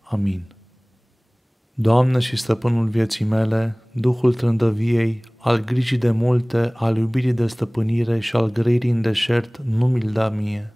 Amin. Doamne și stăpânul vieții mele, Duhul trândăviei, al grijii de multe, al iubirii de stăpânire și al grăirii în deșert, nu mi-l da mie.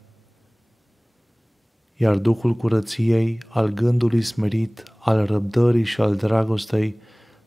Iar Duhul curăției, al gândului smerit, al răbdării și al dragostei,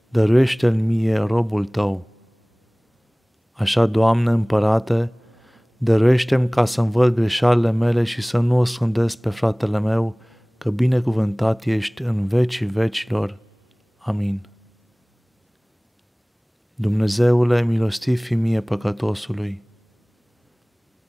dăruiește-l mie robul tău. Așa, Doamne, împărate, dăruiește-mi ca să-mi văd greșalele mele și să nu o scândesc pe fratele meu, că binecuvântat ești în vecii vecilor. Amin. Dumnezeule, milostiv fi mie păcătosului.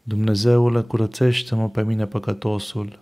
Dumnezeule, curățește-mă pe mine păcătosul.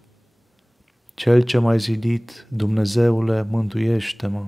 Cel ce m-ai zidit, Dumnezeule, mântuiește-mă.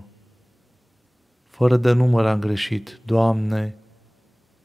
Fără de număr am greșit, Doamne,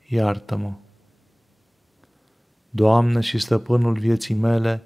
iartă-mă. Doamne și stăpânul vieții mele,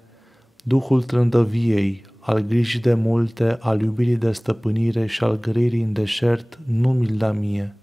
Duhul trândăviei, al grijii de multe, al iubirii de stăpânire și al grăirii în deșert, nu mi-l da mie.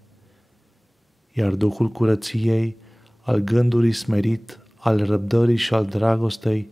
Iar Duhul curăției, al gândului smerit, al răbdării și al dragostei,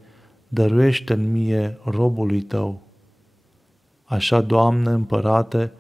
dăruiește în mie robului tău. Așa, Doamne, împărate,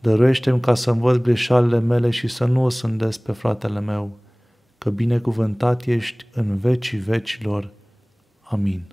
dăruiește-mi ca să-mi văd greșalele mele și să nu o sândesc pe fratele meu, că binecuvântat ești în vecii vecilor. Amin.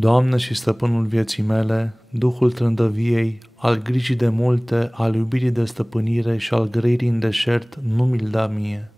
Doamne și stăpânul vieții mele, Duhul trândăviei, al grijii de multe, al iubirii de stăpânire și al grăirii în deșert, nu mi-l da mie.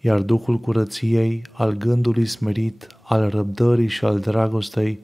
Iar Duhul curăției, al gândului smerit, al răbdării și al dragostei,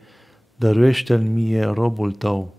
dăruiește-l mie robul tău.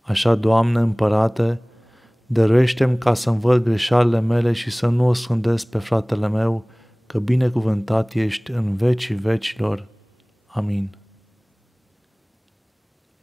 Așa, Doamne, împărate, dăruiește-mi ca să-mi văd greșalele mele și să nu o scândesc pe fratele meu, că binecuvântat ești în vecii vecilor. Amin.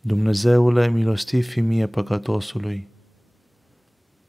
Dumnezeule, milostiv fi mie păcătosului.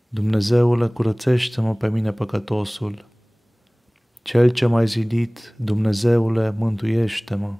Dumnezeule, curățește-mă pe mine păcătosul. Cel ce m-ai zidit, Dumnezeule, mântuiește-mă.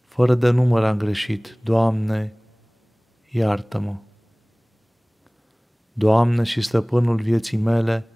Fără de număr am greșit, Doamne, iartă-mă. Doamne și stăpânul vieții mele,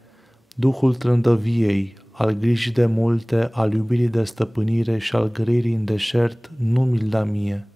Duhul trândăviei, al grijii de multe, al iubirii de stăpânire și al grăirii în deșert, nu mi-l da mie.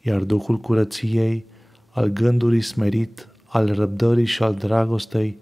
Iar Duhul curăției, al gândului smerit, al răbdării și al dragostei,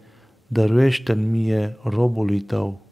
dăruiește în mie robului tău.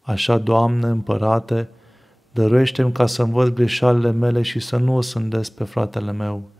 Așa, Doamne, împărate, dăruiește-mi ca să-mi văd greșalele mele și să nu o sândesc pe fratele meu,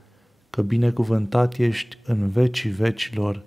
că binecuvântat ești în vecii vecilor.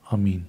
Amin.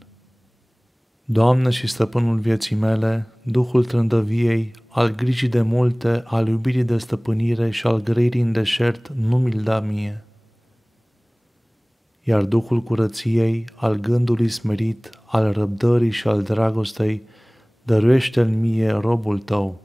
Doamne și stăpânul vieții mele, Duhul trândăviei, al grijii de multe, al iubirii de stăpânire și al grăirii în deșert, nu mi-l da mie. Iar Duhul curăției, al gândului smerit, al răbdării și al dragostei, dăruiește în mie robul tău.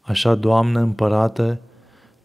Așa, Doamne împărate,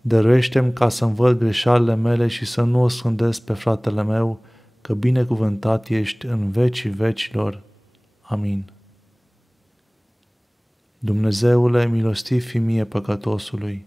dăruiește-mi ca să-mi văd greșalele mele și să nu o scândesc pe fratele meu, că binecuvântat ești în vecii vecilor. Amin. Dumnezeule, milostiv fi mie păcătosului.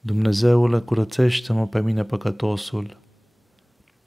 Dumnezeule, curățește-mă pe mine păcătosul.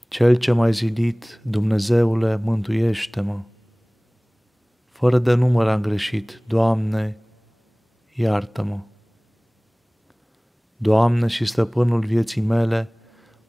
Cel ce m-ai zidit, Dumnezeule, mântuiește-mă. Fără de număr am greșit, Doamne, iartă-mă. Doamne și stăpânul vieții mele,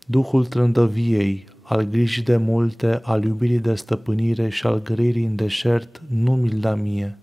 Duhul trândăviei, al grijii de multe, al iubirii de stăpânire și al grăirii în deșert, nu mi-l da mie.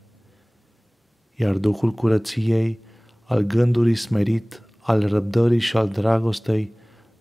Iar Duhul curăției, al gândului smerit, al răbdării și al dragostei,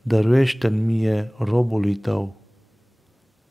dăruiește în mie robului tău.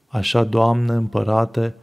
Așa, Doamne, împărate,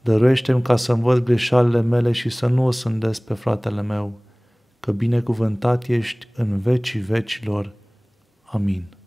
dăruiește-mi ca să-mi văd greșalele mele și să nu o sândesc pe fratele meu, că binecuvântat ești în vecii vecilor. Amin.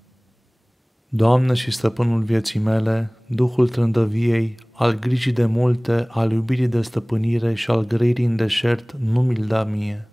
Doamne și stăpânul vieții mele, Duhul trândăviei, al grijii de multe, al iubirii de stăpânire și al grăirii în deșert, nu mi-l da mie.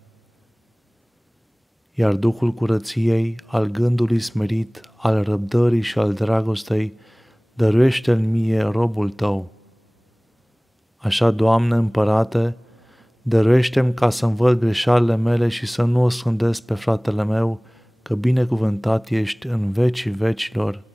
Iar Duhul curăției, al gândului smerit, al răbdării și al dragostei, dăruiește în mie robul tău. Așa, Doamne împărate, dăruiește-mi ca să-mi văd greșalele mele și să nu o scândesc pe fratele meu, că binecuvântat ești în vecii vecilor.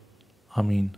Amin.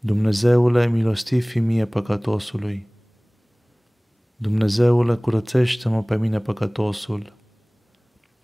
Dumnezeule, milostiv fi mie păcătosului. Dumnezeule, curățește-mă pe mine păcătosul.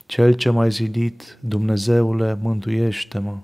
Cel ce m-ai zidit, Dumnezeule, mântuiește-mă.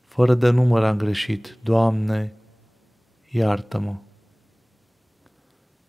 Fără de număr am greșit, Doamne, iartă-mă.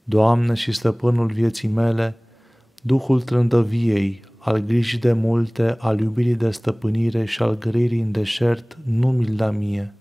Doamne și stăpânul vieții mele, Duhul trândăviei, al grijii de multe, al iubirii de stăpânire și al grăirii în deșert, nu mi-l da mie.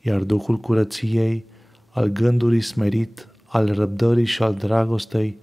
Iar Duhul curăției, al gândului smerit, al răbdării și al dragostei,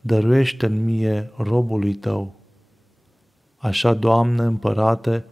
dăruiește în mie robului tău. Așa, Doamne, împărate,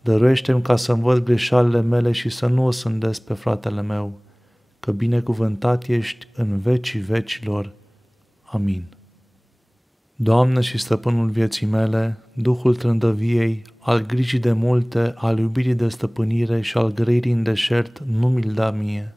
dăruiește-mi ca să-mi văd greșalele mele și să nu o sândesc pe fratele meu, că binecuvântat ești în vecii vecilor. Amin. Doamne și stăpânul vieții mele, Duhul trândăviei, al grijii de multe, al iubirii de stăpânire și al grăirii în deșert, nu mi-l da mie.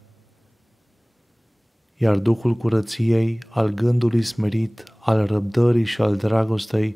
Iar Duhul curăției, al gândului smerit, al răbdării și al dragostei,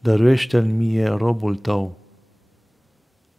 dăruiește în mie robul tău.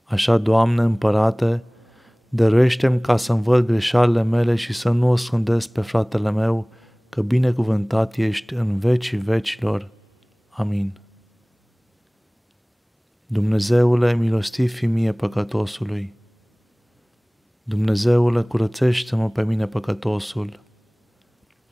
Așa, Doamne împărate, dăruiește-mi ca să-mi văd greșalele mele și să nu o scândesc pe fratele meu, că binecuvântat ești în vecii vecilor. Amin. Dumnezeule, milostiv fi mie păcătosului. Dumnezeule, curățește-mă pe mine păcătosul.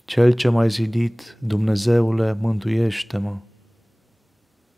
Cel ce m-ai zidit, Dumnezeule, mântuiește-mă.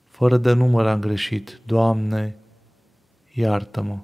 Fără de număr am greșit, Doamne, iartă-mă.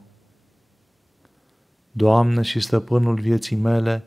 Doamne și stăpânul vieții mele,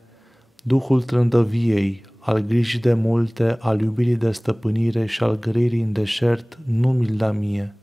Duhul trândăviei, al grijii de multe, al iubirii de stăpânire și al grăirii în deșert, nu mi-l da mie.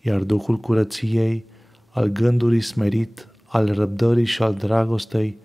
Iar Duhul curăției, al gândului smerit, al răbdării și al dragostei,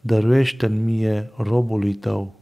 dăruiește în mie robului tău.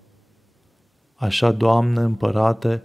Așa, Doamne, împărate,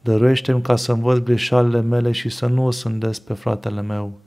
dăruiește-mi ca să-mi văd greșalele mele și să nu o sândesc pe fratele meu,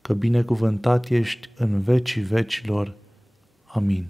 că binecuvântat ești în vecii vecilor. Amin.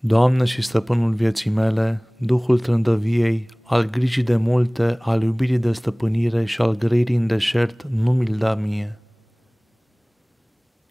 Doamne și stăpânul vieții mele, Duhul trândăviei, al grijii de multe, al iubirii de stăpânire și al grăirii în deșert, nu mi-l da mie.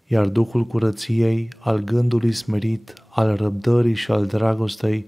Iar Duhul curăției, al gândului smerit, al răbdării și al dragostei,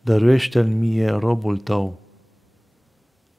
dăruiește-l mie robul tău.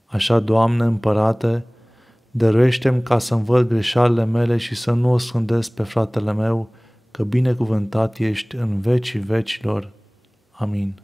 Așa, Doamne, împărate, dăruiește-mi ca să-mi văd greșalele mele și să nu o scândesc pe fratele meu, că binecuvântat ești în vecii vecilor. Amin.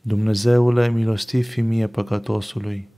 Dumnezeule, milostiv fi mie păcătosului.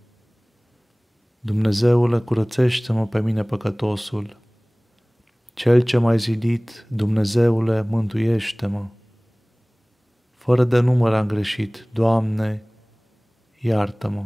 Dumnezeule, curățește-mă pe mine păcătosul. Cel ce m-ai zidit, Dumnezeule, mântuiește-mă. Fără de număr am greșit, Doamne, iartă-mă.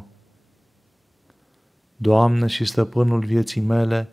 Doamne și stăpânul vieții mele,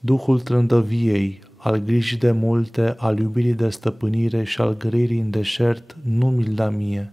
Duhul trândăviei, al grijii de multe, al iubirii de stăpânire și al grăirii în deșert, nu mi-l da mie.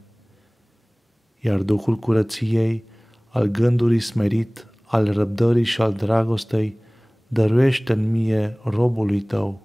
Iar Duhul curăției, al gândului smerit, al răbdării și al dragostei, dăruiește în mie robului tău.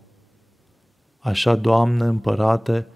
Așa, Doamne, împărate,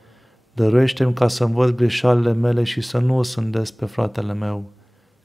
dăruiește-mi ca să-mi văd greșalele mele și să nu o sândesc pe fratele meu,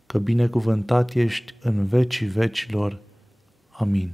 că binecuvântat ești în vecii vecilor. Amin.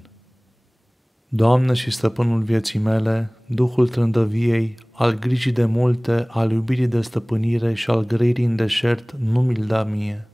Doamne și stăpânul vieții mele, Duhul trândăviei, al grijii de multe, al iubirii de stăpânire și al grăirii în deșert, nu mi-l da mie.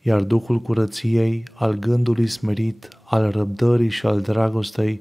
Iar Duhul curăției, al gândului smerit, al răbdării și al dragostei,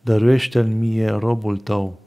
dăruiește-l mie robul tău.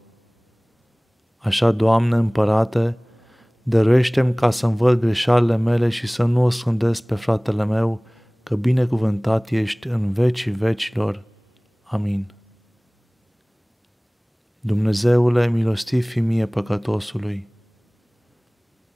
Așa, Doamne, împărate, dăruiește-mi ca să-mi văd greșalele mele și să nu o scândesc pe fratele meu, că binecuvântat ești în vecii vecilor. Amin. Dumnezeule, milostiv fi mie păcătosului.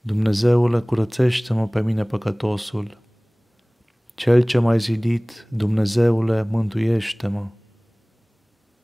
Dumnezeule, curățește-mă pe mine păcătosul. Cel ce m-ai zidit, Dumnezeule, mântuiește-mă.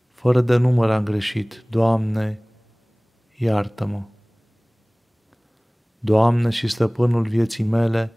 Fără de număr am greșit, Doamne, iartă-mă. Doamne și stăpânul vieții mele,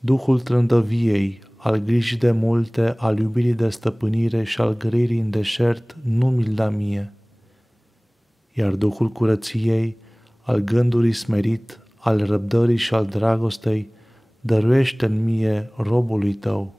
Duhul trândăviei, al grijii de multe, al iubirii de stăpânire și al grăirii în deșert, nu mi-l da mie. Iar Duhul curăției, al gândului smerit, al răbdării și al dragostei, dăruiește în mie robului tău.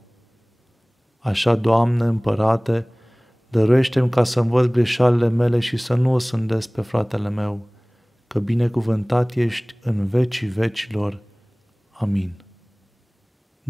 Așa, Doamne, împărate, dăruiește-mi ca să-mi văd greșalele mele și să nu o sândesc pe fratele meu, că binecuvântat ești în vecii vecilor. Amin.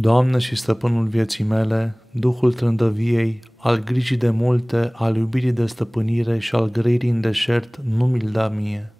Doamne și stăpânul vieții mele, Duhul trândăviei, al grijii de multe, al iubirii de stăpânire și al grăirii în deșert, nu mi-l da mie.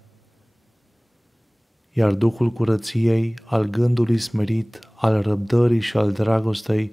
Iar Duhul curăției, al gândului smerit, al răbdării și al dragostei,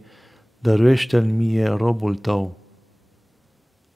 dăruiește-l mie robul tău.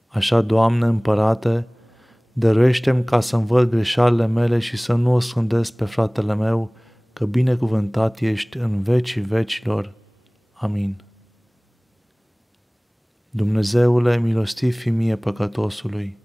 Așa, Doamne, împărate, dăruiește-mi ca să-mi văd greșalele mele și să nu o scândesc pe fratele meu, că binecuvântat ești în vecii vecilor. Amin. Dumnezeule, milostiv fi mie păcătosului.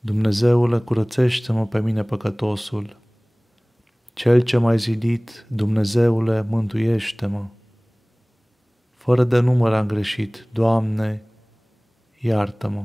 Dumnezeule, curățește-mă pe mine păcătosul. Cel ce m-ai zidit, Dumnezeule, mântuiește-mă. Fără de număr am greșit, Doamne, iartă-mă.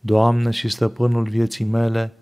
Doamne și stăpânul vieții mele,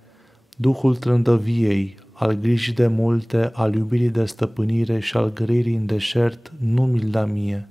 Duhul trândăviei, al grijii de multe, al iubirii de stăpânire și al grăirii în deșert, nu mi-l da mie.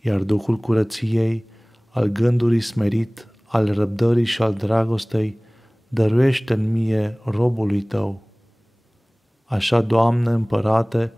Iar Duhul curăției, al gândului smerit, al răbdării și al dragostei, dăruiește în mie robului tău. Așa, Doamne, împărate,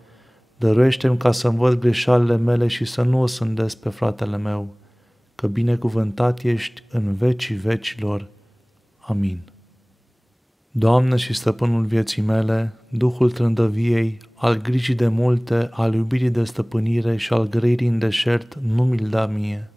dăruiește-mi ca să-mi văd greșalele mele și să nu o sândesc pe fratele meu, că binecuvântat ești în vecii vecilor. Amin. Doamne și stăpânul vieții mele, Duhul trândăviei, al grijii de multe, al iubirii de stăpânire și al grăirii în deșert, nu mi-l da mie.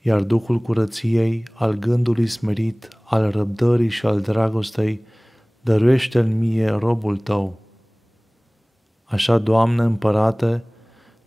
Iar Duhul curăției, al gândului smerit, al răbdării și al dragostei, dăruiește-l mie robul tău. Așa, Doamne, împărate,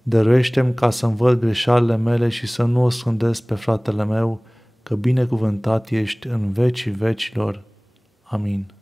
dăruiește-mi ca să-mi văd greșalele mele și să nu o scândesc pe fratele meu, că binecuvântat ești în vecii vecilor. Amin.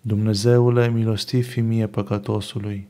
Dumnezeule, milostiv fi mie păcătosului.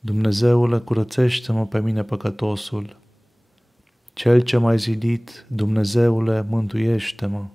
Dumnezeule, curățește-mă pe mine păcătosul. Cel ce m-ai zidit, Dumnezeule, mântuiește-mă.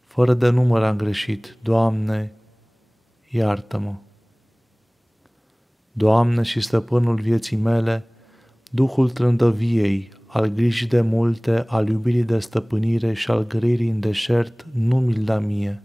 Fără de număr am greșit, Doamne, iartă-mă. Doamne și stăpânul vieții mele, Duhul trândăviei, al grijii de multe, al iubirii de stăpânire și al grăirii în deșert, nu mi-l da mie.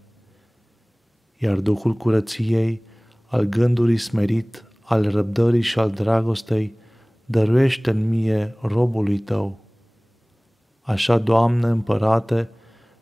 Iar Duhul curăției, al gândului smerit, al răbdării și al dragostei, dăruiește în mie robului tău. Așa, Doamne, împărate,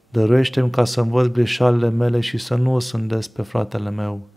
dăruiește-mi ca să învăț greșalele mele și să nu o sândesc pe fratele meu,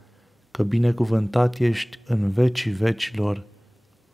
că binecuvântat ești în vecii vecilor.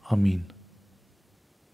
Amin.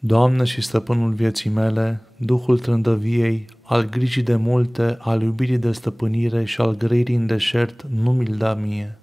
Doamne și stăpânul vieții mele, Duhul trândăviei, al grijii de multe, al iubirii de stăpânire și al grăirii în deșert, nu mi-l da mie.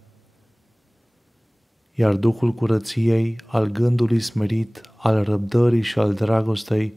Iar Duhul curăției, al gândului smerit, al răbdării și al dragostei,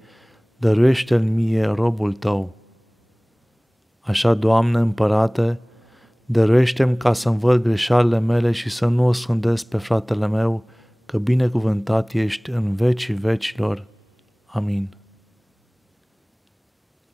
dăruiește în mie robul tău. Așa, Doamne, împărate, dăruiește-mi ca să-mi văd greșalele mele și să nu o scândesc pe fratele meu, că binecuvântat ești în vecii vecilor. Amin.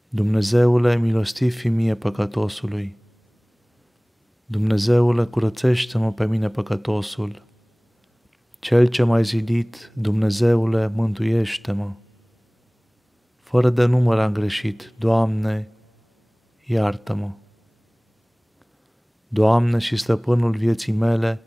Dumnezeule, milostiv fi mie păcătosului. Dumnezeule, curățește-mă pe mine păcătosul. Cel ce m-ai zidit, Dumnezeule, mântuiește-mă. Fără de număr am greșit, Doamne, iartă-mă. Doamne și stăpânul vieții mele,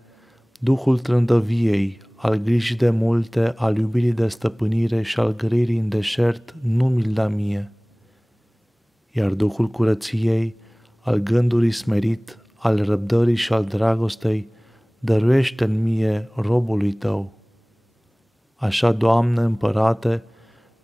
Duhul trândăviei, al grijii de multe, al iubirii de stăpânire și al grăirii în deșert, nu mi-l da mie. Iar Duhul curăției, al gândului smerit, al răbdării și al dragostei, dăruiește în mie robului tău. Așa, Doamne, împărate,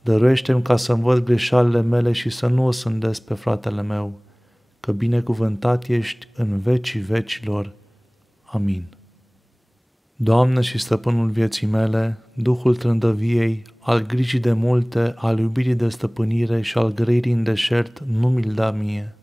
dăruiește-mi ca să învăț greșalele mele și să nu o sândesc pe fratele meu, că binecuvântat ești în vecii vecilor. Amin. Doamne și stăpânul vieții mele, Duhul trândăviei, al grijii de multe, al iubirii de stăpânire și al grăirii în deșert, nu mi-l da mie.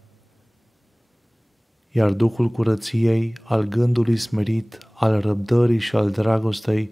Iar Duhul curăției, al gândului smerit, al răbdării și al dragostei,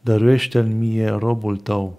dăruiește în mie robul tău.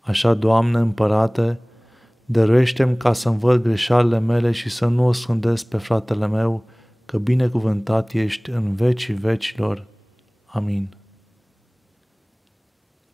Așa, Doamne, împărate, dăruiește-mi ca să-mi văd greșalele mele și să nu o scândesc pe fratele meu, că binecuvântat ești în vecii vecilor. Amin.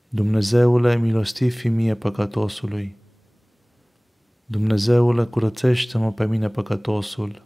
Dumnezeule, milostiv fi mie păcătosului. Dumnezeule, curățește-mă pe mine păcătosul.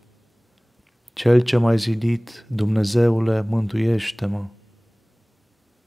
Cel ce m-ai zidit, Dumnezeule, mântuiește-mă.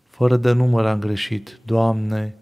Fără de număr am greșit, Doamne,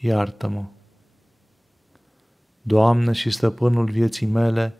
iartă-mă. Doamne și stăpânul vieții mele,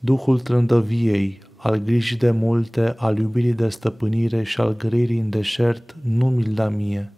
Duhul trândăviei, al grijii de multe, al iubirii de stăpânire și al grăirii în deșert, nu mi-l da mie.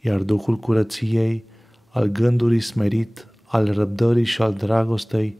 Iar Duhul curăției, al gândului smerit, al răbdării și al dragostei,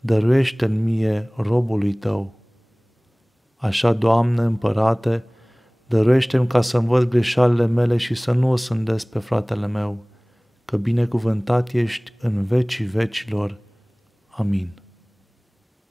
dăruiește în mie robului tău. Așa, Doamne, împărate, dăruiește-mi ca să-mi văd greșalele mele și să nu o sândesc pe fratele meu, că binecuvântat ești în vecii vecilor. Amin.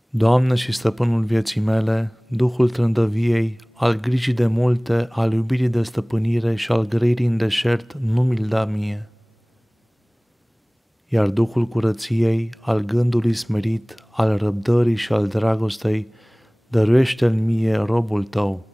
Doamne și stăpânul vieții mele, Duhul trândăviei, al grijii de multe, al iubirii de stăpânire și al grăirii în deșert, nu mi-l da mie. Iar Duhul curăției, al gândului smerit, al răbdării și al dragostei, dăruiește în mie robul tău.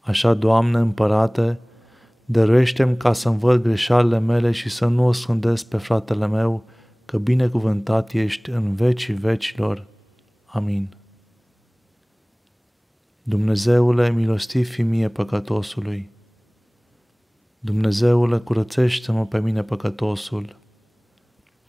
Așa, Doamne, împărate, dăruiește-mi ca să-mi văd greșalele mele și să nu o scândesc pe fratele meu, că binecuvântat ești în vecii vecilor. Amin. Dumnezeule, milostiv fi mie păcătosului. Dumnezeule, curățește-mă pe mine păcătosul.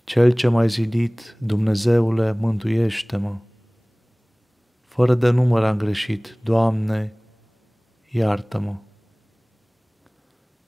Cel ce m-ai zidit, Dumnezeule, mântuiește-mă. Fără de număr am greșit, Doamne, iartă-mă.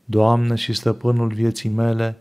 Doamne și stăpânul vieții mele,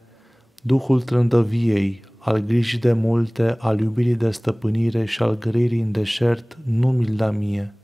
Duhul trândăviei, al grijii de multe, al iubirii de stăpânire și al grăirii în deșert, nu mi-l da mie.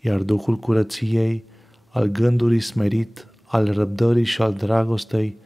Iar Duhul curăției, al gândului smerit, al răbdării și al dragostei,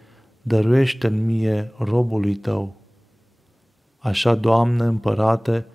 dăruiește în mie robului tău. Așa, Doamne, împărate,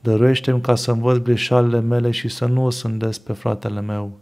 dăruiește-mi ca să-mi văd greșalele mele și să nu o sândesc pe fratele meu,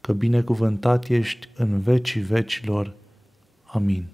că binecuvântat ești în vecii vecilor. Amin.